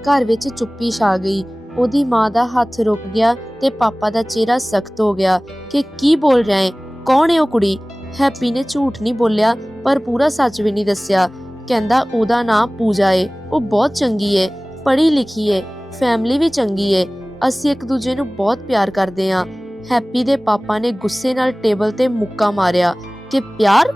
ਘਰ ਵਿੱਚ ਚੁੱਪੀ ਛਾ ਗਈ। ਉਹਦੀ ਮਾਂ ਦਾ ਹੱਥ ਰੁਕ ਗਿਆ ਤੇ ਪਾਪਾ ਦਾ ਚਿਹਰਾ ਸਖਤ ਹੋ ਗਿਆ ਕਿ ਕੀ ਬੋਲ ਰਿਹਾ ਹੈ ਕੌਣ ਹੈ ਉਹ ਕੁੜੀ? ਹੈਪੀ ਨੇ ਝੂਠ ਨਹੀਂ ਬੋਲਿਆ, ਪਰ ਪੂਰਾ ਸੱਚ ਵੀ ਨਹੀਂ ਦੱਸਿਆ। ਕਹਿੰਦਾ, ਉਹਦਾ ਨਾਂ ਪੂਜਾ ਏ। ਉਹ ਬਹੁਤ ਚੰਗੀ ਏ। ਪੜ੍ਹੀ ਲਿਖੀ ਏ ਫੈਮਿਲੀ ਵੀ ਚੰਗੀ ਏ, ਅਸੀਂ ਇੱਕ ਦੂਜੇ ਨੂੰ ਬਹੁਤ ਪਿਆਰ ਕਰਦੇ ਹਾਂ ਹੈਪੀ ਦੇ ਪਾਪਾ ਨੇ ਗੁੱਸੇ ਨਾਲ ਟੇਬਲ ਤੇ ਮੁੱਕਾ ਮਾਰਿਆ ਕਿ ਪਿਆਰ,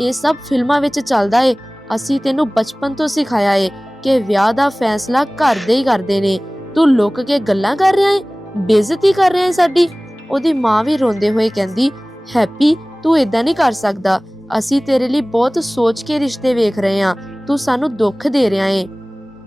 ਇਹ ਸਭ ਫਿਲਮਾਂ ਵਿੱਚ ਚੱਲਦਾ ਏ। ਅਸੀਂ ਤੈਨੂੰ ਬਚਪਨ ਤੋਂ ਸਿਖਾਇਆ ਏ ਕਿ ਵਿਆਹ ਦਾ ਫੈਸਲਾ ਘਰ ਦੇ ਹੀ ਕਰਦੇ ਨੇ। ਤੂੰ ਲੁੱਕ ਕੇ ਗੱਲਾਂ ਕਰ ਰਿਹਾ ਏ, ਬੇਇੱਜ਼ਤੀ ਕਰ ਰਿਹਾ ਏ ਸਾਡੀ। ਉਹਦੀ ਮਾਂ ਵੀ ਰੋਂਦੇ ਹੋਏ ਕਹਿੰਦੀ ਹੈਪੀ ਤੂੰ ਇਦਾਂ ਨਹੀਂ ਕਰ ਸਕਦਾ। ਅਸੀਂ ਤੇਰੇ ਲਈ ਬਹੁਤ ਸੋਚ ਕੇ ਰਿਸ਼ਤੇ ਵੇਖ ਰਹੇ ਹਾਂ ਤੂੰ ਸਾਨੂੰ ਦੁੱਖ ਦੇ ਰਿਹਾ ਏ।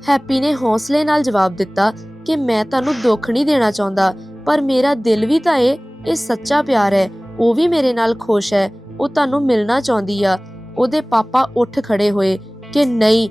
ਹੈਪੀ ਨੇ ਹੌਸਲੇ ਨਾਲ ਜਵਾਬ ਦਿੱਤਾ ਕਿ ਮੈਂ ਤੁਹਾਨੂੰ ਦੁੱਖ ਨਹੀਂ ਦੇਣਾ ਚਾਹੁੰਦਾ, ਪਰ ਮੇਰਾ ਦਿਲ ਵੀ ਤਾਂ ਏ ਇਹ ਸੱਚਾ ਪਿਆਰ ਹੈ, ਉਹ ਵੀ ਮੇਰੇ ਨਾਲ ਖੁਸ਼ ਹੈ, ਉਹ ਤੁਹਾਨੂੰ ਮਿਲਣਾ ਚਾਹੁੰਦੀ ਆ। ਉਹਦੇ ਪਾਪਾ ਉੱਠ ਖੜੇ ਹੋਏ ਕਿ ਨਹੀਂ,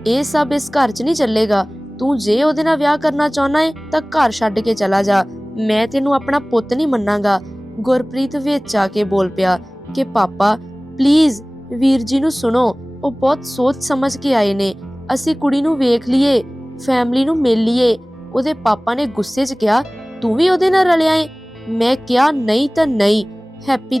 ਇਹ ਸਭ ਇਸ ਘਰ 'ਚ ਨਹੀਂ ਚੱਲੇਗਾ, ਤੂੰ ਜੇ ਉਹਦੇ ਨਾਲ ਵਿਆਹ ਕਰਨਾ ਚਾਹੁੰਦਾ ਏ, ਤਾਂ ਘਰ ਛੱਡ ਕੇ ਚਲਾ ਜਾ, ਮੈਂ ਤੈਨੂੰ ਆਪਣਾ ਪੁੱਤ ਨਹੀਂ ਮੰਨਾਂਗਾ। ਗੁਰਪ੍ਰੀਤ ਵਿੱਚ ਆ ਕੇ ਬੋਲ ਪਿਆ ਕਿ ਪਾਪਾ ਪਲੀਜ਼ ਵੀਰ ਜੀ ਨੂੰ ਸੁਣੋ, ਉਹ ਬਹੁਤ ਸੋਚ ਸਮਝ ਕੇ ਆਏ ਨੇ ਅਸੀਂ ਕੁੜੀ ਨੂੰ ਵੇਖ ਲਈਏ ਫੈਮਲੀ ਨੂੰ ਮਿਲ ਲਈਏ। ਉਹਦੇ ਪਾਪਾ ਨੇ ਗੁੱਸੇ 'ਚ ਕਿਹਾ, ਤੂੰ ਵੀ ਉਹਦੇ ਨਾਲ ਰਲਿਆ ਏ? ਮੈਂ ਕਿਹਾ, ਨਹੀਂ ਤਾਂ ਨਹੀਂ। ਹੈਪੀ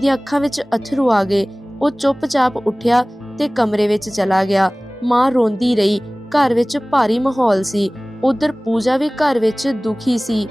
ਦੀਆਂ ਅੱਖਾਂ ਵਿੱਚ ਅਥਰੂ ਆ ਗਏ। ਉਹ ਚੁੱਪਚਾਪ ਉੱਠਿਆ ਤੇ ਕਮਰੇ ਵਿੱਚ ਚਲਾ ਗਿਆ। ਮਾਂ ਰੋਂਦੀ ਰਹੀ। ਘਰ ਵਿੱਚ ਭਾਰੀ ਮਾਹੌਲ ਸੀ। ਉਧਰ ਪੂਜਾ ਵੀ ਘਰ ਵਿੱਚ ਦੁਖੀ ਸੀ।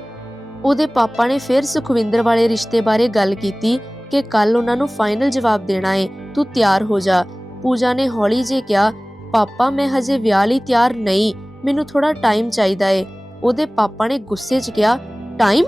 ਉਹਦੇ ਪਾਪਾ ਨੇ ਫਿਰ ਸੁਖਵਿੰਦਰ ਵਾਲੇ ਰਿਸ਼ਤੇ ਬਾਰੇ ਗੱਲ ਕੀਤੀ ਕਿ ਕੱਲ ਉਹਨਾਂ ਨੂੰ ਫਾਈਨਲ ਜਵਾਬ ਦੇਣਾ ਏ। ਤੂੰ ਤਿਆਰ ਹੋ ਜਾ। ਪੂਜਾ ਨੇ ਹੌਲੀ ਜਿਹੇ ਕਿਹਾ ਪਾਪਾ, ਮੈਂ ਹਜੇ ਵਿਆਹ ਲਈ ਤਿਆਰ ਨਹੀਂ। ਮੈਨੂੰ ਥੋੜਾ ਟਾਈਮ ਚਾਹੀਦਾ ਏ। ਉਹਦੇ ਪਾਪਾ ਨੇ ਗੁੱਸੇ 'ਚ ਕਿਹਾ ਟਾਈਮ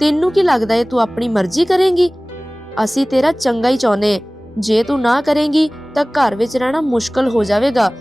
ਤੈਨੂੰ ਕੀ ਲੱਗਦਾ ਏ, ਤੂੰ ਆਪਣੀ ਮਰਜ਼ੀ ਕਰੇਂਗੀ? ਅਸੀਂ ਤੇਰਾ ਚੰਗਾ ਹੀ ਚਾਹੁੰਦੇ ਜੇ ਤੂੰ ਨਾ ਕਰੇਂਗੀ, ਤਾਂ ਘਰ ਵਿੱਚ ਰਹਿਣਾ ਮੁਸ਼ਕਲ ਹੋ ਜਾਵੇਗਾ।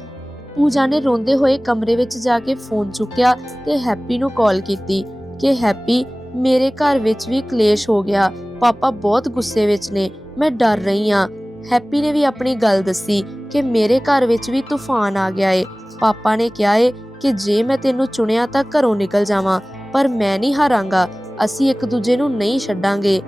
ਪੂਜਾ ਨੇ ਰੋਂਦੇ ਹੋਏ ਕਮਰੇ ਵਿੱਚ ਜਾ ਕੇ ਫੋਨ ਚੁੱਕਿਆ ਤੇ ਹੈਪੀ ਨੂੰ ਕਾਲ ਕੀਤੀ ਕਿ, ਹੈਪੀ, ਮੇਰੇ ਘਰ ਵਿੱਚ ਵੀ ਕਲੇਸ਼ ਹੋ ਗਿਆ। ਪਾਪਾ ਬਹੁਤ ਗੁੱਸੇ ਵਿੱਚ ਨੇ। ਮੈਂ ਡਰ ਰਹੀ ਹਾਂ ਹੈਪੀ ਨੇ ਵੀ ਆਪਣੀ ਗੱਲ ਦੱਸੀ ਕਿ ਮੇਰੇ ਘਰ ਵਿੱਚ ਵੀ ਤੂਫਾਨ ਆ ਗਿਆ ਏ। ਪਾਪਾ ਨੇ ਕਿਹਾ ਏ ਕਿ ਜੇ ਮੈਂ ਤੈਨੂੰ ਚੁਣਿਆ ਤਾਂ ਘਰੋਂ ਨਿਕਲ ਜਾਵਾਂ, ਪਰ ਮੈਂ ਨਹੀਂ ਹਾਰਾਂਗਾ, ਅਸੀਂ ਇੱਕ ਦੂਜੇ ਨੂੰ ਨਹੀਂ ਛੱਡਾਂਗੇ।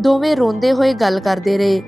ਦੋਵੇਂ ਰੋਂਦੇ ਹੋਏ ਗੱਲ ਕਰਦੇ ਰਹੇ।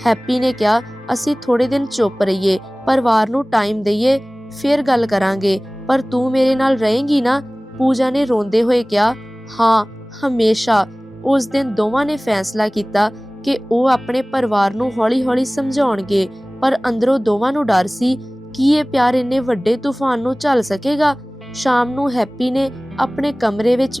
ਹੈਪੀ ਨੇ ਕਿਹਾ, ਅਸੀਂ ਥੋੜੇ ਦਿਨ ਚੁੱਪ ਰਹੀਏ, ਪਰਿਵਾਰ ਨੂੰ ਟਾਈਮ ਦਈਏ, ਫਿਰ ਗੱਲ ਕਰਾਂਗੇ, ਪਰ ਤੂੰ ਮੇਰੇ ਨਾਲ ਰਹੇਂਗੀ ਨਾ? ਪੂਜਾ ਨੇ ਰੋਂਦੇ ਹੋਏ ਕਿਹਾ, ਹਾਂ, ਹਮੇਸ਼ਾ। ਉਸ ਦਿਨ ਦੋਵਾਂ ਨੇ ਫੈਸਲਾ ਕੀਤਾ ਕਿ ਉਹ ਆਪਣੇ ਪਰਿਵਾਰ ਨੂੰ ਹੌਲੀ-ਹੌਲੀ ਸਮਝਾਉਣਗੇ। ਪਰ ਅੰਦਰੋਂ ਦੋਵਾਂ ਨੂੰ ਡਰ ਸੀ ਕਿ ਇਹ ਪਿਆਰ ਇੰਨੇ ਵੱਡੇ ਤੂਫਾਨ ਨੂੰ ਝੱਲ ਸਕੇਗਾ। ਸ਼ਾਮ ਨੂੰ ਹੈਪੀ ਨੇ ਆਪਣੇ ਕਮਰੇ ਵਿੱਚ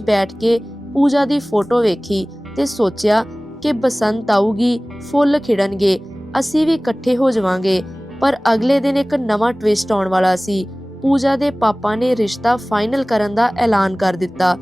ਬੈਠ ਕੇ ਪੂਜਾ ਦੀ ਫੋਟੋ ਵੇਖੀ ਤੇ ਸੋਚਿਆ ਕਿ ਬਸੰਤ ਆਊਗੀ, ਫੁੱਲ ਖਿੜਨਗੇ, ਅਸੀਂ ਵੀ ਇਕੱਠੇ ਹੋ ਜਾਵਾਂਗੇ। ਪਰ ਅਗਲੇ ਦਿਨ ਇੱਕ ਨਵਾਂ ਟਵਿਸਟ ਆਉਣ ਵਾਲਾ ਸੀ। ਪੂਜਾ ਦੇ ਪਾਪਾ ਨੇ ਰਿਸ਼ਤਾ ਫਾਈਨਲ ਕਰਨ ਦਾ ਐਲਾਨ ਕਰ ਦਿੱਤਾ।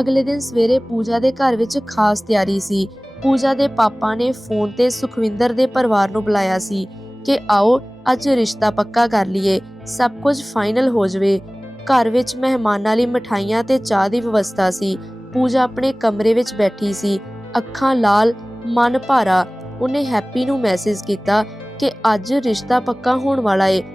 ਅਗਲੇ ਦਿਨ ਸਵੇਰੇ ਪੂਜਾ ਦੇ ਘਰ ਵਿੱਚ ਖਾਸ ਤਿਆਰੀ ਸੀ। ਪੂਜਾ ਦੇ ਪਾਪਾ ਨੇ ਫੋਨ ਤੇ ਸੁਖਵਿੰਦਰ ਦੇ ਪਰਿਵਾਰ ਨੂੰ ਬੁਲਾਇਆ ਸੀ ਕਿ ਆਓ ਅੱਜ ਰਿਸ਼ਤਾ ਪੱਕਾ ਕਰ ਲਈਏ, ਸਭ ਕੁਝ ਫਾਈਨਲ ਹੋ ਜਵੇ। ਘਰ ਵਿੱਚ ਮਹਿਮਾਨਾਂ ਲਈ ਮਠਾਈਆਂ ਤੇ ਚਾਹ ਦੀ ਵਿਵਸਥਾ ਸੀ। ਪੂਜਾ ਆਪਣੇ ਕਮਰੇ ਵਿੱਚ ਬੈਠੀ ਸੀ। ਅੱਖਾਂ ਲਾਲ, ਮਨ ਭਾਰਾ, ਉਹਨੇ ਹੈਪੀ ਨੂੰ ਮੈਸੇਜ ਕੀਤਾ ਕਿ ਅੱਜ ਰਿਸ਼ਤਾ ਪੱਕਾ ਹੋਣ ਵਾਲਾ ਏ,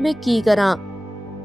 ਮੈਂ ਕੀ ਕਰਾਂ?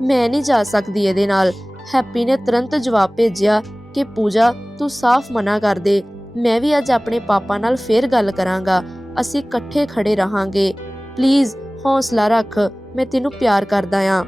ਮੈਂ ਨਹੀਂ ਜਾ ਸਕਦੀ ਇਹਦੇ ਨਾਲ। ਹੈਪੀ ਨੇ ਤੁਰੰਤ ਜਵਾਬ ਭੇਜਿਆ ਕਿ ਪੂਜਾ, ਤੂੰ ਸਾਫ਼ ਮਨਾ ਕਰ ਦੇ। ਮੈਂ ਵੀ ਅੱਜ ਆਪਣੇ ਪਾਪਾ ਨਾਲ ਫੇਰ ਗੱਲ ਕਰਾਂਗਾ। ਅਸੀਂ ਇਕੱਠੇ ਖੜੇ ਰਹਾਂਗੇ। ਪਲੀਜ਼, ਹੌਸਲਾ ਰੱਖ। ਮੈਂ ਤੈਨੂੰ ਪਿਆਰ ਕਰਦਾ ਆਂ।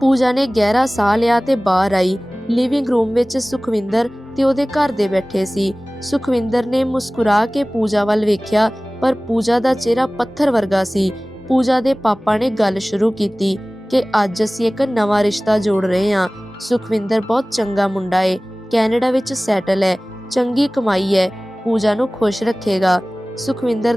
ਪੂਜਾ ਨੇ ਗਹਿਰਾ ਸਾਹ ਲਿਆ ਤੇ ਬਾਹਰ ਆਈ। ਲਿਵਿੰਗ ਰੂਮ ਵਿੱਚ ਸੁਖਵਿੰਦਰ ਤੇ ਉਹਦੇ ਘਰ ਦੇ ਬੈਠੇ ਸੀ। ਸੁਖਵਿੰਦਰ ਨੇ ਮੁਸਕਰਾ ਕੇ ਪੂਜਾ ਵੱਲ ਵੇਖਿਆ, ਪਰ ਪੂਜਾ ਦਾ ਚਿਹਰਾ ਪੱਥਰ ਵਰਗਾ ਸੀ। ਪੂਜਾ ਦੇ ਪਾਪਾ ਨੇ ਗੱਲ ਸ਼ੁਰੂ ਕੀਤੀ ਕਿ ਅੱਜ ਅਸੀਂ ਇੱਕ ਨਵਾਂ ਰਿਸ਼ਤਾ ਜੋੜ ਰਹੇ ਹਾਂ ਸੁਖਵਿੰਦਰ ਬਹੁਤ ਚੰਗਾ ਮੁੰਡਾ ਏ। ਕੈਨੇਡਾ ਵਿੱਚ ਸੈਟਲ ਹੈ। ਚੰਗੀ ਕਮਾਈ ਹੈ, ਪੂਜਾ ਨੂੰ ਖੁਸ਼ ਰੱਖੇਗਾ। ਸੁਖਵਿੰਦਰ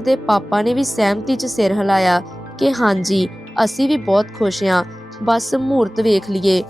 ਦੇ ਪਾਪਾ ਨੇ ਵੀ ਸਹਿਮਤੀ 'ਚ ਸਿਰ ਹਿਲਾਇਆ ਕਿ ਹਾਂਜੀ, ਅਸੀਂ ਵੀ ਬਹੁਤ ਖੁਸ਼ ਹਾਂ, ਬਸ ਮਹੂਰਤ ਵੇਖ ਲਈਏ।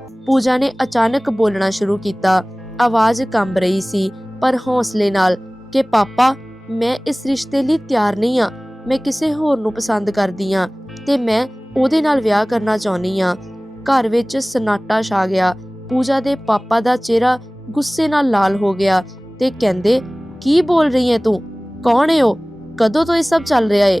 ਪੂਜਾ ਨੇ ਅਚਾਨਕ ਬੋਲਣਾ ਸ਼ੁਰੂ ਕੀਤਾ। ਆਵਾਜ਼ ਕੰਬ ਰਹੀ ਸੀ, ਪਰ ਹੌਸਲੇ ਨਾਲ ਕਿ ਪਾਪਾ, ਮੈਂ ਇਸ ਰਿਸ਼ਤੇ ਲਈ ਤਿਆਰ ਨਹੀਂ ਆ ਮੈਂ ਕਿਸੇ ਹੋਰ ਨੂੰ ਪਸੰਦ ਕਰਦੀ ਆ ਤੇ ਮੈਂ ਉਹਦੇ ਨਾਲ ਵਿਆਹ ਕਰਨਾ ਚਾਹੁੰਦੀ ਆ ਘਰ ਵਿੱਚ ਸਨਾਟਾ ਛਾ ਗਿਆ। ਪੂਜਾ ਦੇ ਪਾਪਾ ਦਾ ਚਿਹਰਾ ਗੁੱਸੇ ਨਾਲ ਲਾਲ ਹੋ ਗਿਆ ਤੇ ਕਹਿੰਦੇ, ਕੀ ਬੋਲ ਰਹੀ ਹੈ ਤੂੰ? ਕੌਣ ਹੈ ਉਹ? ਕਦੋਂ ਤੋਂ ਇਹ ਸਭ ਚੱਲ ਰਿਹਾ ਹੈ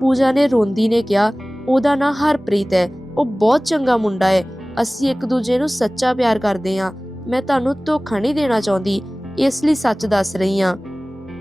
ਪੂਜਾ ਨੇ ਰੋਂਦੀ ਨੇ ਕਿਹਾ, ਉਹਦਾ ਨਾਂ ਹਰਪ੍ਰੀਤ ਹੈ ਉਹ ਬਹੁਤ ਚੰਗਾ ਮੁੰਡਾ ਹੈ ਅਸੀਂ ਇੱਕ ਦੂਜੇ ਨੂੰ ਸੱਚਾ ਪਿਆਰ ਕਰਦੇ ਹਾਂ ਮੈਂ ਤੁਹਾਨੂੰ ਧੋਖਾ ਨਹੀਂ ਦੇਣਾ ਚਾਹੁੰਦੀ। ਇਸ ਲਈ ਸੱਚ ਦੱਸ ਰਹੀ ਹਾਂ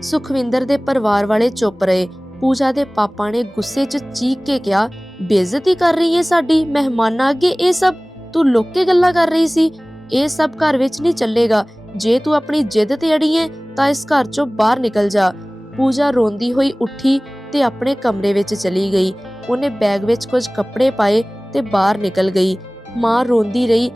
ਸੁਖਵਿੰਦਰ ਦੇ ਪਰਿਵਾਰ ਵਾਲੇ ਚੁੱਪ ਰਹੇ। ਪੂਜਾ ਦੇ ਪਾਪਾ ਨੇ ਗੁੱਸੇ 'ਚ ਚੀਕ ਕੇ ਕਿਹਾ, ਬੇਇੱਜ਼ਤੀ ਕਰ ਰਹੀ ਹੈ ਸਾਡੀ ਮਹਿਮਾਨਾਂ ਅੱਗੇ ਇਹ ਸਭ? ਤੂੰ ਲੁੱਕ ਕੇ ਗੱਲਾਂ ਕਰ ਰਹੀ ਸੀ? ਇਹ ਸਭ ਘਰ ਵਿੱਚ ਨਹੀਂ ਚੱਲੇਗਾ। ਜੇ ਤੂੰ ਆਪਣੀ ਜਿੱਦ ਤੇ ਅੜੀ ਤਾਂ ਇਸ ਘਰ 'ਚੋਂ ਬਾਹਰ ਨਿਕਲ ਜਾ। ਪੂਜਾ ਰੋਂਦੀ ਹੋਈ ਉੱਠੀ ਤੇ ਆਪਣੇ ਕਮਰੇ ਵਿੱਚ ਚਲੀ ਗਈ। ਉਹਨੇ ਬੈਗ ਵਿੱਚ ਕੁਝ ਕੱਪੜੇ ਪਾਏ ਤੇ ਬਾਹਰ ਨਿਕਲ ਗਈ। ਮਾਂ ਰੋਂਦੀ ਰਹੀ,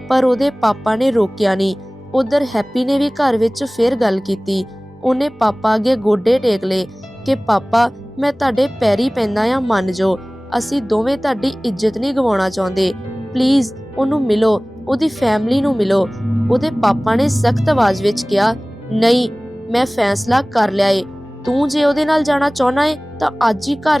ਪਰ ਉਹਦੇ ਪਾਪਾ ਨੇ ਰੋਕਿਆ ਨਹੀਂ। ਉਧਰ ਹੈਪੀ ਨੇ ਵੀ ਘਰ ਵਿੱਚ ਫਿਰ ਗੱਲ ਕੀਤੀ। ਉਹਨੇ ਪਾਪਾ ਅੱਗੇ ਗੋਡੇ ਟੇਕ ਲਏ ਕਿ, ਪਾਪਾ, ਮੈਂ ਤੁਹਾਡੇ ਪੈਰੀ ਪੈਂਦਾ ਆ ਮੰਨ ਜੋ ਅਸੀਂ ਦੋਵੇਂ ਤੁਹਾਡੀ ਇੱਜ਼ਤ ਨਹੀਂ ਗਵਾਉਣਾ ਚਾਹੁੰਦੇ। ਪਲੀਜ਼, ਉਹਨੂੰ ਮਿਲੋ। ਉਹਦੀ ਫੈਮਿਲੀ ਨੂੰ ਮਿਲੋ। ਉਹਦੇ ਪਾਪਾ ਨੇ ਸਖਤ ਆਵਾਜ਼ ਵਿੱਚ ਕਿਹਾ, ਨਹੀਂ, ਮੈਂ ਫੈਸਲਾ ਕਰ ਲਿਆ ਏ। ਤੂੰ ਜੇ ਉਹਦੇ ਨਾਲ ਜਾਣਾ ਚਾਹਨਾ ਏ, ਤਾਂ ਅੱਜ ਹੀ ਘਰ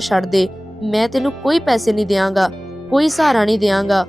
ਛੱਡ ਦੇ। ਮੈਂ ਤੈਨੂੰ ਕੋਈ ਪੈਸੇ ਨਹੀਂ ਦਿਆਂਗਾ, ਕੋਈ ਸਹਾਰਾ ਨਹੀਂ ਦਿਆਂਗਾ।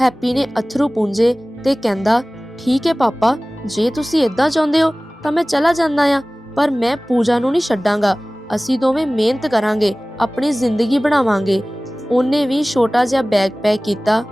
ਹੈਪੀ ਨੇ ਅਥਰੂ ਪੂੰਝੇ ਤੇ ਕਹਿੰਦਾ, ਠੀਕ ਹੈ ਪਾਪਾ, ਜੇ ਤੁਸੀਂ ਇਦਾਂ ਚਾਹੁੰਦੇ ਹੋ, ਤਾਂ ਮੈਂ ਚਲਾ ਜਾਂਦਾ ਆ, ਪਰ ਮੈਂ ਪੂਜਾ ਨੂੰ ਨਹੀਂ ਛੱਡਾਂਗਾ। ਅਸੀਂ ਦੋਵੇਂ ਮਿਹਨਤ ਕਰਾਂਗੇ, ਆਪਣੀ ਜ਼ਿੰਦਗੀ ਬਣਾਵਾਂਗੇ। ਉਹਨੇ ਵੀ ਛੋਟਾ ਜਿਹਾ ਬੈਗ ਪੈਕ ਕੀਤਾ।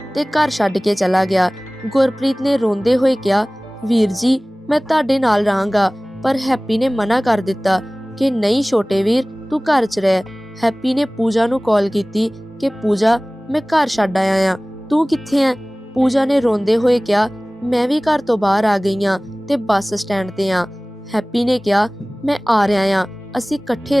ਤੇ ਘਰ ਛੱਡ ਕੇ ਚਲਾ ਗਿਆ। ਗੁਰਪ੍ਰੀਤ ਨੇ ਰੋਂਦੇ ਹੋਏ ਕਿਹਾ, ਵੀਰ ਜੀ, ਮੈਂ ਤੁਹਾਡੇ ਨਾਲ ਰਹਾਂਗਾ, ਪਰ ਹੈਪੀ ਨੇ ਮਨਾ ਕਰ ਦਿੱਤਾ ਕਿ ਨਹੀਂ ਛੋਟੇ ਵੀਰ, ਤੂੰ ਘਰ 'ਚ ਰਹਿ। ਹੈਪੀ ਨੇ ਪੂਜਾ ਨੂੰ ਕਾਲ ਕੀਤੀ ਕਿ, ਪੂਜਾ, ਮੈਂ ਘਰ ਛੱਡ ਆਇਆ ਆ। ਤੂੰ ਕਿੱਥੇ ਐ ਪੂਜਾ ਨੇ ਰੋਂਦੇ ਹੋਏ ਕਿਹਾ, ਮੈਂ ਵੀ ਘਰ ਤੋਂ ਬਾਹਰ ਆ ਗਈ ਆ ਤੇ ਬੱਸ ਸਟੈਂਡ ਤੇ ਆ। ਹੈਪੀ ਨੇ ਕਿਹਾ, ਮੈਂ ਆ ਰਿਹਾ ਆ। ਅਸੀਂ ਇਕੱਠੇ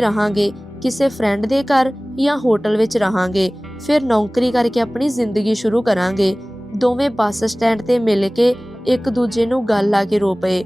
ਰਹਾਂਗੇ, ਕਿਸੇ ਫਰੈਂਡ ਦੇ ਘਰ ਜਾਂ ਹੋਟਲ ਵਿੱਚ ਰਹਾਂਗੇ। ਫਿਰ ਨੌਕਰੀ ਕਰਕੇ ਆਪਣੀ ਜ਼ਿੰਦਗੀ ਸ਼ੁਰੂ ਕਰਾਂਗੇ। ਦੋਵੇਂ ਬੱਸ ਸਟੈਂਡ ਤੇ ਮਿਲ ਕੇ ਇੱਕ ਦੂਜੇ ਨੂੰ ਗੱਲ ਲਾ ਕੇ ਰੋ ਪਏ।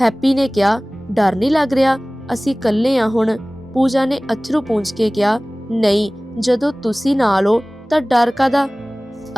ਹੈਪੀ ਨੇ ਕਿਹਾ, ਡਰ ਨਹੀਂ ਲੱਗ ਰਿਹਾ? ਅਸੀਂ ਇਕੱਲੇ ਆ ਹੁਣ। ਪੂਜਾ ਨੇ ਅਥਰੂ ਪੂੰਝ ਕੇ ਕਿਹਾ, ਨਹੀਂ, ਜਦੋਂ ਤੁਸੀਂ ਨਾਲ ਹੋ, ਤਾਂ ਡਰ ਕਾਦਾ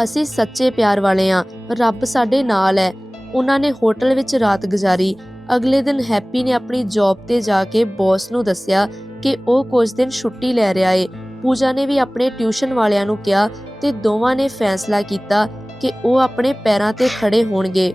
ਅਸੀਂ ਸੱਚੇ ਪਿਆਰ ਵਾਲੇ ਆ, ਰੱਬ ਸਾਡੇ ਨਾਲ ਹੈ ਉਹਨਾਂ ਨੇ ਹੋਟਲ ਵਿੱਚ ਰਾਤ ਗੁਜ਼ਾਰੀ। ਅਗਲੇ ਦਿਨ ਹੈਪੀ ਨੇ ਆਪਣੀ ਜੌਬ ਤੇ ਜਾ ਕੇ ਬੌਸ ਨੂੰ ਦੱਸਿਆ ਕਿ ਉਹ ਕੁਝ ਦਿਨ ਛੁੱਟੀ ਲੈ ਰਿਹਾ ਏ। ਪੂਜਾ ਨੇ ਵੀ ਆਪਣੇ ਟਿਊਸ਼ਨ ਵਾਲਿਆਂ ਨੂੰ ਕਿਹਾ ਤੇ ਦੋਵਾਂ ਨੇ ਫੈਸਲਾ ਕੀਤਾ ਕਿ ਉਹ ਆਪਣੇ ਪੈਰਾਂ ਤੇ ਖੜੇ ਹੋਣਗੇ।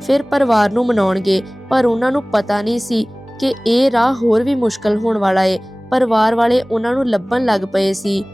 ਫਿਰ ਪਰਿਵਾਰ ਨੂੰ ਮਨਾਉਣਗੇ, ਪਰ ਉਹਨਾਂ ਨੂੰ ਪਤਾ ਨਹੀਂ ਸੀ ਕਿ ਇਹ ਰਾਹ ਹੋਰ ਵੀ ਮੁਸ਼ਕਲ ਹੋਣ ਵਾਲਾ ਏ। ਪਰਿਵਾਰ ਵਾਲੇ ਉਹਨਾਂ ਨੂੰ ਲੱਭਣ ਲੱਗ ਪਏ ਸੀ।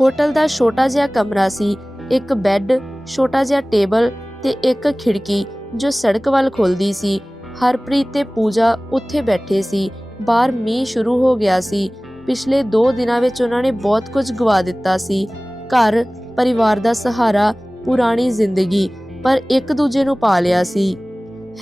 ਹੋਟਲ ਦਾ ਛੋਟਾ ਜਿਹਾ ਕਮਰਾ ਸੀ, ਇੱਕ ਬੈੱਡ, ਛੋਟਾ ਜਿਹਾ ਟੇਬਲ ਤੇ ਇੱਕ ਖਿੜਕੀ ਜੋ ਸੜਕ ਵੱਲ ਖੁੱਲਦੀ ਸੀ। ਹਰਪ੍ਰੀਤ ਤੇ ਪੂਜਾ ਉੱਥੇ ਬੈਠੇ ਸੀ। ਬਾਹਰ ਮੀਂਹ ਸ਼ੁਰੂ ਹੋ ਗਿਆ ਸੀ। ਪਿਛਲੇ 2 ਦਿਨਾਂ ਵਿੱਚ ਉਹਨਾਂ ਨੇ ਬਹੁਤ ਕੁਝ ਗਵਾ ਦਿੱਤਾ ਸੀ। ਘਰ, ਪਰਿਵਾਰ ਦਾ ਸਹਾਰਾ, ਪੁਰਾਣੀ ਜ਼ਿੰਦਗੀ, ਪਰ ਇੱਕ ਦੂਜੇ ਨੂੰ ਪਾ ਲਿਆ ਸੀ।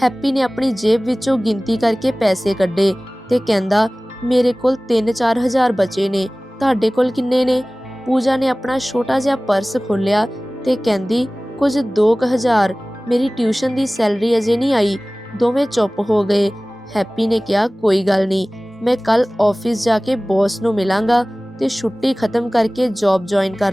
ਹੈਪੀ ਨੇ ਆਪਣੀ ਜੇਬ ਵਿੱਚੋਂ ਗਿਣਤੀ ਕਰਕੇ ਪੈਸੇ ਕੱਢੇ ਤੇ ਕਹਿੰਦਾ, ਮੇਰੇ ਕੋਲ 3-4 ਹਜ਼ਾਰ ਬਚੇ ਨੇ, ਤੁਹਾਡੇ ਕੋਲ ਕਿੰਨੇ ਨੇ? ਪੂਜਾ ਨੇ ਆਪਣਾ ਛੋਟਾ ਜਿਹਾ ਪਰਸ ਖੋਲ੍ਹਿਆ ਤੇ ਕਹਿੰਦੀ, ਕੁਝ 2000 ਮੇਰੀ ਟਿਊਸ਼ਨ ਦੀ ਸੈਲਰੀ ਅਜੇ ਨਹੀਂ ਆਈ, ਦੋਵੇਂ ਚੁੱਪ ਹੋ ਗਏ। ਹੈਪੀ ਨੇ ਕਿਹਾ, ਕੋਈ ਗੱਲ ਨਹੀਂ ਮੈਂ ਕੱਲ ਆਫਿਸ ਜਾ ਕੇ ਬੌਸ ਨੂੰ ਮਿਲਾਂਗਾ ਤੇ ਛੁੱਟੀ ਖਤਮ ਕਰਕੇ ਜੌਬ ਜੁਆਇਨ ਕਰ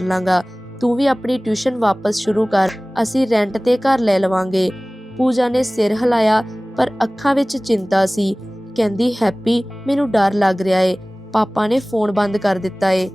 ਲਾਂਗਾ। ਤੂੰ ਵੀ ਆਪਣੀ ਟਿਊਸ਼ਨ ਵਾਪਸ ਸ਼ੁਰੂ ਕਰ, ਅਸੀਂ ਰੈਂਟ ਤੇ ਘਰ ਲੈ ਲਵਾਂਗੇ। ਪੂਜਾ ਨੇ ਸਿਰ ਹਿਲਾਇਆ, ਪਰ ਅੱਖਾਂ ਵਿੱਚ ਚਿੰਤਾ ਸੀ। ਕਹਿੰਦੀ, ਹੈਪੀ, ਮੈਨੂੰ ਡਰ ਲੱਗ ਰਿਹਾ ਏ। ਪਾਪਾ ਨੇ ਫੋਨ ਬੰਦ ਕਰ ਦਿੱਤਾ ਏ।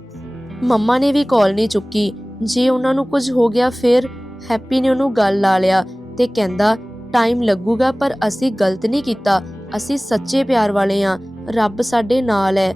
ਮੰਮਾ ਨੇ ਵੀ ਕਾਲ ਨਹੀਂ ਚੁੱਕੀ। ਜੇ ਉਹਨਾਂ ਨੂੰ ਕੁਝ ਹੋ ਗਿਆ ਫਿਰ? ਹੈਪੀ ਨੇ ਉਹਨੂੰ ਗੱਲ ਲਾ ਲਿਆ ਤੇ ਕਹਿੰਦਾ ਟਾਈਮ ਲੱਗੂਗਾ, ਪਰ ਅਸੀਂ ਗਲਤ ਨਹੀਂ ਕੀਤਾ। ਅਸੀਂ ਸੱਚੇ ਪਿਆਰ ਵਾਲੇ ਆ। ਰੱਬ ਸਾਡੇ ਨਾਲ ਹੈ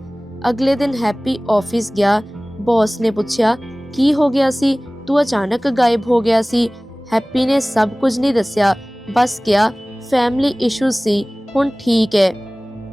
ਅਗਲੇ ਦਿਨ ਹੈਪੀ ਆਫਿਸ ਗਿਆ। ਬੌਸ ਨੇ ਪੁੱਛਿਆ, ਕੀ ਹੋ ਗਿਆ ਸੀ? ਤੂੰ ਅਚਾਨਕ ਗਾਇਬ ਹੋ ਗਿਆ ਸੀ? ਹੈਪੀ ਨੇ ਸਭ ਕੁਝ ਨਹੀਂ ਦੱਸਿਆ। ਬਸ ਕਿਹਾ ਫੈਮਿਲੀ ਇਸ਼ੂਜ਼ ਸੀ, ਹੁਣ ਠੀਕ ਹੈ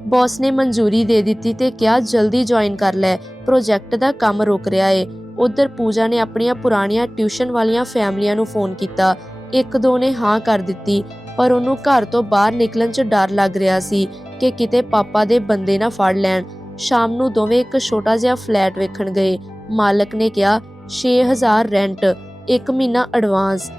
ਬੌਸ ਨੇ ਮਨਜ਼ੂਰੀ ਦੇ ਦਿੱਤੀ ਤੇ ਕਿਹਾ, ਜਲਦੀ ਜੁਆਇਨ ਕਰ ਲੈ। ਪ੍ਰੋਜੈਕਟ ਦਾ ਕੰਮ ਰੁਕ ਰਿਹਾ ਏ। ਉਧਰ ਪੂਜਾ ਨੇ ਆਪਣੀਆਂ ਪੁਰਾਣੀਆਂ ਟਿਊਸ਼ਨ ਵਾਲੀਆਂ ਫੈਮਲੀਆਂ ਨੂੰ ਫੋਨ ਕੀਤਾ। ਇੱਕ ਦੋ ਨੇ ਹਾਂ ਕਰ ਦਿੱਤੀ, ਪਰ ਉਹਨੂੰ ਘਰ ਤੋਂ ਬਾਹਰ ਨਿਕਲਣ 'ਚ ਡਰ ਲੱਗ ਰਿਹਾ ਸੀ। ਕਿ ਕਿਤੇ ਪਾਪਾ ਦੇ ਬੰਦੇ ਨਾ ਫੜ ਲੈਣ। ਸ਼ਾਮ ਨੂੰ ਦੋਵੇਂ ਇੱਕ ਛੋਟਾ ਜਿਹਾ ਫਲੈਟ ਵੇਖਣ ਗਏ। ਮਾਲਕ ਨੇ ਕਿਹਾ 6000 ਰੈਂਟ, ਇੱਕ ਮਹੀਨਾ ਐਡਵਾਂਸ।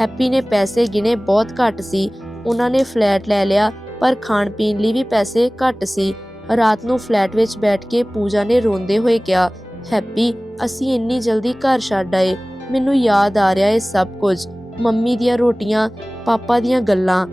ਹੈਪੀ ਨੇ ਪੈਸੇ ਗਿਣੇ ਬਹੁਤ ਘੱਟ ਸੀ। ਉਹਨਾਂ ਨੇ ਫਲੈਟ ਲੈ ਲਿਆ, ਪਰ ਖਾਣ ਪੀਣ ਲਈ ਵੀ ਪੈਸੇ ਘੱਟ ਸੀ। ਰਾਤ ਨੂੰ ਫਲੈਟ ਵਿੱਚ ਬੈਠ ਕੇ ਪੂਜਾ ਨੇ ਰੋਂਦੇ ਹੋਏ ਕਿਹਾ, ਹੈਪੀ, ਅਸੀਂ ਇੰਨੀ ਜਲਦੀ ਘਰ ਛੱਡ ਆਏ। ਮੈਨੂੰ ਯਾਦ ਆ ਰਿਹਾ ਏ ਸਭ ਕੁਝ। ਮੰਮੀ ਦੀਆਂ ਰੋਟੀਆਂ, ਪਾਪਾ ਦੀਆਂ ਗੱਲਾਂ,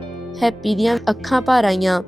ਹੈਪੀ ਦੀਆਂ ਅੱਖਾਂ ਭਰ ਆਈਆਂ।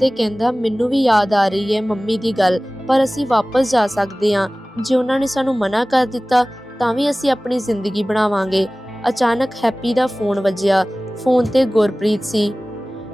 ਤੇ ਕਹਿੰਦਾ, ਮੈਨੂੰ ਵੀ ਯਾਦ ਆ ਰਹੀ ਹੈ ਮੰਮੀ ਦੀ ਗੱਲ, ਪਰ ਅਸੀਂ ਵਾਪਸ ਜਾ ਸਕਦੇ ਹਾਂ। ਜੇ ਉਹਨਾਂ ਨੇ ਸਾਨੂੰ ਮਨਾ ਕਰ ਦਿੱਤਾ, ਤਾਂ ਵੀ ਅਸੀਂ ਆਪਣੀ ਜ਼ਿੰਦਗੀ ਬਣਾਵਾਂਗੇ। ਅਚਾਨਕ ਹੈਪੀ ਦਾ ਫੋਨ ਵੱਜਿਆ। ਫੋਨ ਤੇ ਗੁਰਪ੍ਰੀਤ ਸੀ।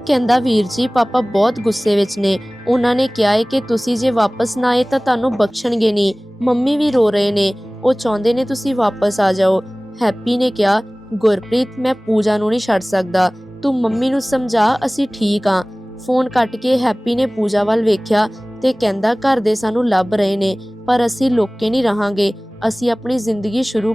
ਕਹਿੰਦਾ ਵੀਰ ਜੀ, ਪਾਪਾ ਬਹੁਤ ਗੁੱਸੇ ਵਿੱਚ ਨੇ। ਉਹਨਾਂ ਨੇ ਕਿਹਾ ਹੈ ਕਿ ਤੁਸੀਂ ਜੇ ਵਾਪਸ ਨਾ ਆਏ ਤਾਂ ਤੁਹਾਨੂੰ ਬਖਸ਼ਣਗੇ ਨਹੀਂ। ਮੰਮੀ ਵੀ ਰੋ ਰਹੇ ਨੇ। ਉਹ ਚਾਹੁੰਦੇ ਨੇ ਤੁਸੀਂ ਵਾਪਸ ਆ ਜਾਓ। ਹੈਪੀ ਨੇ ਕਿਹਾ, ਗੁਰਪ੍ਰੀਤ, ਮੈਂ ਪੂਜਾ ਨੂੰ ਨਹੀਂ ਛੱਡ ਸਕਦਾ। ਤੂੰ ਮੰਮੀ ਨੂੰ ਸਮਝਾ, ਅਸੀਂ ਠੀਕ ਆ ਫੋਨ ਕੱਟ ਕੇ ਹੈਪੀ ਨੇ ਪੂਜਾ ਵੱਲ ਵੇਖਿਆ ਤੇ ਕਹਿੰਦਾ, ਘਰ ਦੇ ਸਾਨੂੰ ਲੱਭ ਰਹੇ ਨੇ, ਪਰ ਅਸੀਂ ਲੋਕੇ ਨਹੀਂ ਰਹਾਂਗੇ। ਅਸੀਂ ਆਪਣੀ ਜ਼ਿੰਦਗੀ ਸ਼ੁਰੂ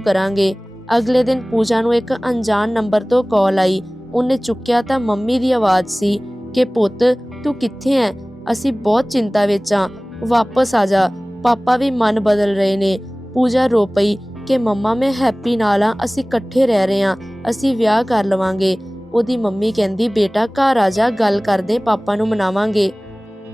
ਕਰਾਂਗੇ। ਅਗਲੇ ਦਿਨ ਪੂਜਾ ਨੂੰ ਇੱਕ ਅਣਜਾਣ ਨੰਬਰ ਤੋਂ ਕਾਲ ਆਈ। ਉਹਨੇ ਚੁੱਕਿਆ ਤਾਂ ਮੰਮੀ ਦੀ ਆਵਾਜ਼ ਸੀ ਕਿ, ਪੁੱਤ, ਤੂੰ ਕਿੱਥੇ ਐ? ਅਸੀਂ ਬਹੁਤ ਚਿੰਤਾ ਵਿੱਚ ਆ। ਵਾਪਸ ਆ ਜਾ। ਪਾਪਾ ਵੀ ਮਨ ਬਦਲ ਰਹੇ ਨੇ। ਪੂਜਾ ਰੋ ਪਈ ਕਿ, ਮੰਮਾ, ਮੈਂ ਹੈਪੀ ਨਾਲ ਆ। ਅਸੀਂ ਇਕੱਠੇ ਰਹਿ ਰਹੇ ਆ। ਅਸੀਂ ਵਿਆਹ ਕਰ ਲਵਾਂਗੇ। ਉਹਦੀ ਮੰਮੀ ਕਹਿੰਦੀ, ਬੇਟਾ, ਘਰ ਆ ਜਾ, ਗੱਲ ਕਰਦੇ, ਪਾਪਾ ਨੂੰ ਮਨਾਵਾਂਗੇ।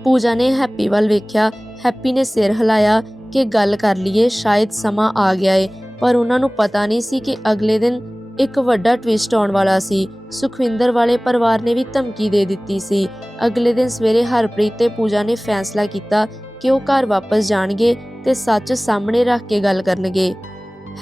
ਪੂਜਾ ਨੇ ਹੈਪੀ ਵੱਲ ਵੇਖਿਆ। ਹੈਪੀ ਨੇ ਸਿਰ ਹਿਲਾਇਆ ਕਿ ਗੱਲ ਕਰ ਲਈਏ, ਸ਼ਾਇਦ ਸਮਾਂ ਆ ਗਿਆ ਏ। ਪਰ ਉਹਨਾਂ ਨੂੰ ਪਤਾ ਨਹੀਂ ਸੀ ਕਿ ਅਗਲੇ ਦਿਨ ਇੱਕ ਵੱਡਾ ਟਵਿਸਟ ਆਉਣ ਵਾਲਾ ਸੀ। ਸੁਖਵਿੰਦਰ ਵਾਲੇ ਪਰਿਵਾਰ ਨੇ ਵੀ ਧਮਕੀ ਦੇ ਦਿੱਤੀ ਸੀ। ਅਗਲੇ ਦਿਨ ਸਵੇਰੇ ਹਰਪ੍ਰੀਤ ਤੇ ਪੂਜਾ ਨੇ ਫੈਸਲਾ ਕੀਤਾ ਕਿ ਉਹ ਘਰ ਵਾਪਸ ਜਾਣਗੇ ਤੇ ਸੱਚ ਸਾਹਮਣੇ ਰੱਖ ਕੇ ਗੱਲ ਕਰਨਗੇ।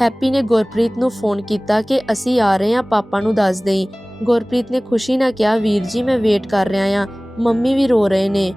ਹੈਪੀ ਨੇ ਗੁਰਪ੍ਰੀਤ ਨੂੰ ਫੋਨ ਕੀਤਾ ਕਿ, ਅਸੀਂ ਆ ਰਹੇ ਹਾਂ, ਪਾਪਾ ਨੂੰ ਦੱਸ ਦੇਈ। ਗੁਰਪ੍ਰੀਤ ਨੇ ਖੁਸ਼ੀ ਨਾਲ ਕਿਹਾ, ਵੀਰ ਜੀ, ਮੈਂ ਵੇਟ ਕਰ ਰਿਹਾ ਆ ਮੰਮੀ ਵੀ ਰੋ ਰਹੇ ਨੇ।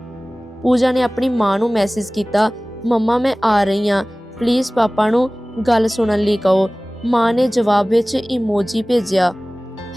ਪੂਜਾ ਨੇ ਆਪਣੀ ਮਾਂ ਨੂੰ ਮੈਸੇਜ ਕੀਤਾ, ਮੰਮਾ, ਮੈਂ ਆ ਰਹੀ ਹਾਂ। ਪਲੀਜ਼ ਪਾਪਾ ਨੂੰ ਗੱਲ ਸੁਣਨ ਲਈ ਕਹੋ। ਮਾਂ ਨੇ ਜਵਾਬ ਵਿੱਚ ਇਮੋਜੀ ਭੇਜਿਆ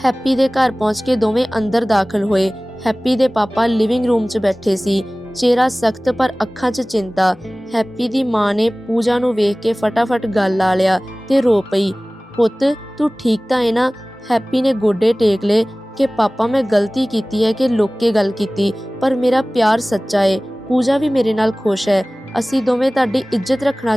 ਹੈਪੀ ਦੇ ਘਰ ਪਹੁੰਚ ਕੇ ਦੋਵੇਂ ਅੰਦਰ ਦਾਖਲ ਹੋਏ। ਹੈਪੀ ਦੇ ਪਾਪਾ ਲਿਵਿੰਗ ਰੂਮ 'ਚ ਬੈਠੇ ਸੀ। ਚਿਹਰਾ ਸਖਤ ਪਰ ਅੱਖਾਂ 'ਚ ਚਿੰਤਾ। ਹੈਪੀ ਦੀ ਮਾਂ ਨੇ ਪੂਜਾ ਨੂੰ ਵੇਖ ਕੇ ਫਟਾਫਟ ਗੱਲ ਲਾ ਲਿਆ ਤੇ ਰੋ ਪਈ। ਪੁੱਤ, ਤੂੰ ਠੀਕ ਤਾਂ ਹੈ ਨਾ? ਹੈਪੀ ਨੇ ਗੋਡੇ ਟੇਕ ਲਏ ਕਿ, ਪਾਪਾ, ਮੈਂ ਗਲਤੀ ਕੀਤੀ ਹੈ ਕਿ ਲੋਕੇ ਗੱਲ ਕੀਤੀ, ਪਰ ਮੇਰਾ ਪਿਆਰ ਸੱਚਾ ਏ। ਪੂਜਾ ਵੀ ਮੇਰੇ ਨਾਲ ਖੁਸ਼ ਹੈ। ਅਸੀਂ ਦੋਵੇਂ ਤੁਹਾਡੀ ਇੱਜ਼ਤ ਰੱਖਣਾ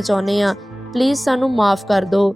ਚਾਹੁੰਦੇ ਆ ਪਲੀਜ਼ ਸਾਨੂੰ ਮਾਫ ਕਰ ਦਿਓ।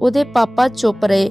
ਉਹਦੇ ਪਾਪਾ ਚੁੱਪ ਰਹੇ।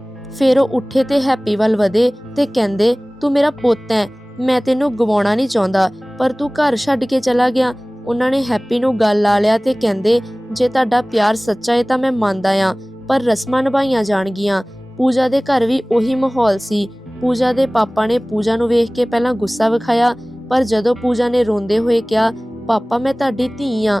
ਫਿਰ ਉਹ ਉੱਠੇ ਤੇ ਹੈਪੀ ਵੱਲ ਵਧੇ ਤੇ ਕਹਿੰਦੇ, ਤੂੰ ਮੇਰਾ ਪੁੱਤ ਹੈ। ਮੈਂ ਤੈਨੂੰ ਗਵਾਉਣਾ ਨਹੀਂ ਚਾਹੁੰਦਾ, ਪਰ ਤੂੰ ਘਰ ਛੱਡ ਕੇ ਚਲਾ ਗਿਆ। ਉਹਨਾਂ ਨੇ ਹੈਪੀ ਨੂੰ ਗੱਲ ਲਾ ਲਿਆ ਤੇ ਕਹਿੰਦੇ, ਜੇ ਤੁਹਾਡਾ ਪਿਆਰ ਸੱਚਾ ਹੈ ਤਾਂ ਮੈਂ ਮੰਨਦਾ ਆ ਪਰ ਰਸਮਾਂ ਨਿਭਾਈਆਂ ਜਾਣਗੀਆਂ। ਪੂਜਾ ਦੇ ਘਰ ਵੀ ਉਹੀ ਮਾਹੌਲ ਸੀ। ਪੂਜਾ ਦੇ ਪਾਪਾ ਨੇ ਪੂਜਾ ਨੂੰ ਵੇਖ ਕੇ ਪਹਿਲਾਂ ਗੁੱਸਾ ਵਿਖਾਇਆ, ਪਰ ਜਦੋਂ ਪੂਜਾ ਨੇ ਰੋਂਦੇ ਹੋਏ ਕਿਹਾ, ਪਾਪਾ, ਮੈਂ ਤੁਹਾਡੀ ਧੀ ਆ,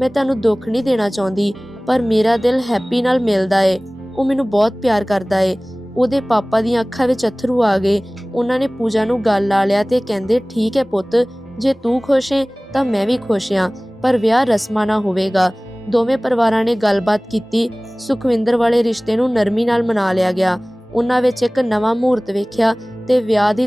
ਮੈਂ ਤੁਹਾਨੂੰ ਦੁੱਖ ਨਹੀਂ ਦੇਣਾ ਚਾਹੁੰਦੀ, ਪਰ ਮੇਰਾ ਦਿਲ ਹੈਪੀ ਨਾਲ ਮਿਲਦਾ ਏ, ਉਹ ਮੈਨੂੰ ਬਹੁਤ ਪਿਆਰ ਕਰਦਾ ਏ। ਉਹਦੇ ਪਾਪਾ ਦੀਆਂ ਅੱਖਾਂ ਵਿੱਚ ਅਥਰੂ ਆ ਗਏ। ਉਹਨਾਂ ਨੇ ਪੂਜਾ ਨੂੰ ਗੱਲ ਲਾ ਲਿਆ ਤੇ ਕਹਿੰਦੇ, ਠੀਕ ਹੈ ਪੁੱਤ, ਜੇ ਤੂੰ ਖੁਸ਼ ਏ, ਤਾਂ ਮੈਂ ਵੀ ਖੁਸ਼ ਹਾਂ ਪਰ ਵਿਆਹ ਰਸਮਾਂ ਨਾ ਹੋਵੇਗਾ। ਦੋਵੇਂ ਪਰਿਵਾਰਾਂ ਨੇ ਗੱਲਬਾਤ ਕੀਤੀ। ਸੁਖਵਿੰਦਰ ਵਾਲੇ ਰਿਸ਼ਤੇ ਨੂੰ ਨਰਮੀ ਨਾਲ ਮਨਾ ਲਿਆ ਗਿਆ। ਉਹਨਾਂ ਵਿੱਚ ਇੱਕ ਨਵਾਂ ਮਹੂਰਤ ਵੇਖਿਆ ਤੇ ਵਿਆਹ ਦੀ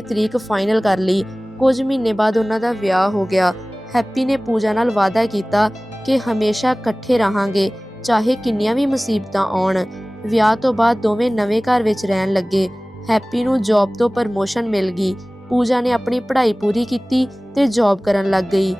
ਤਰੀਕ ਫਾਈਨਲ ਕਰ ਲਈ। ਕੁਝ ਮਹੀਨੇ ਬਾਅਦ ਉਹਨਾਂ ਦਾ ਵਿਆਹ ਹੋ ਗਿਆ। ਹੈਪੀ ਨੇ ਪੂਜਾ ਨਾਲ ਵਾਅਦਾ ਕੀਤਾ ਕਿ ਹਮੇਸ਼ਾ ਇਕੱਠੇ ਰਹਾਂਗੇ, ਚਾਹੇ ਕਿੰਨੀਆਂ ਵੀ ਮੁਸੀਬਤਾਂ ਆਉਣ। ਵਿਆਹ ਤੋਂ ਬਾਅਦ ਦੋਵੇਂ ਨਵੇਂ ਘਰ ਵਿੱਚ ਰਹਿਣ ਲੱਗੇ। ਹੈਪੀ ਨੂੰ ਜੌਬ ਤੋਂ ਪ੍ਰਮੋਸ਼ਨ ਮਿਲ ਗਈ। ਪੂਜਾ ਨੇ ਆਪਣੀ ਪੜ੍ਹਾਈ ਪੂਰੀ ਕੀਤੀ ਤੇ ਜੌਬ ਕਰਨ ਲੱਗ ਗਈ।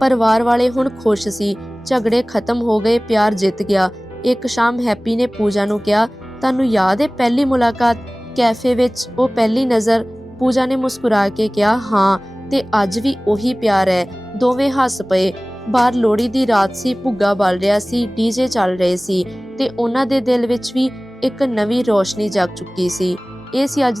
ਪਰਿਵਾਰ ਵਾਲੇ ਹੁਣ ਖੁਸ਼ ਸੀ। ਝਗੜੇ ਖਤਮ ਹੋ ਗਏ, ਪਿਆਰ ਜਿੱਤ ਗਿਆ। ਇੱਕ ਸ਼ਾਮ ਹੈਪੀ ਨੇ ਪੂਜਾ ਨੂੰ ਕਿਹਾ, ਤੁਹਾਨੂੰ ਯਾਦ ਹੈ ਪਹਿਲੀ ਮੁਲਾਕਾਤ ਕੈਫੇ ਵਿੱਚ? ਉਹ ਪਹਿਲੀ ਨਜ਼ਰ ਪੂਜਾ ਨੇ ਮੁਸਕਰਾ ਕੇ ਕਿਹਾ, ਹਾਂ, ਤੇ ਅੱਜ ਵੀ ਉਹੀ ਪਿਆਰ ਹੈ। ਦੋਵੇਂ ਹੱਸ ਪਏ। ਬਾਹਰ ਲੋਹੜੀ ਦੀ ਰਾਤ ਸੀ, ਭੁੱਗਾ ਬਲ ਰਿਹਾ ਸੀ ਡੀਜੇ ਚੱਲ ਰਹੇ ਸੀ ਤੇ ਉਹਨਾਂ ਦੇ ਦਿਲ ਵਿੱਚ ਵੀ ਇੱਕ ਨਵੀਂ ਰੋਸ਼ਨੀ ਜਗ ਚੁੱਕੀ ਸੀ। ਇਹ ਸੀ ਅੱਜ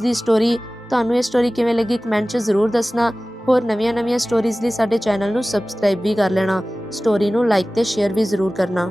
ਦੀ ਸਟੋਰੀ ਤੁਹਾਨੂੰ ਇਹ ਸਟੋਰੀ ਕਿਵੇਂ ਲੱਗੀ? ਕਮੈਂਟ 'ਚ ਜ਼ਰੂਰ ਦੱਸਣਾ। ਹੋਰ ਨਵੀਆਂ-ਨਵੀਆਂ ਸਟੋਰੀਜ਼ ਲਈ ਸਾਡੇ ਚੈਨਲ ਨੂੰ ਸਬਸਕ੍ਰਾਈਬ ਵੀ ਕਰ ਲੈਣਾ ਸਟੋਰੀ ਨੂੰ ਲਾਈਕ ਤੇ ਸ਼ੇਅਰ ਵੀ ਜ਼ਰੂਰ ਕਰਨਾ।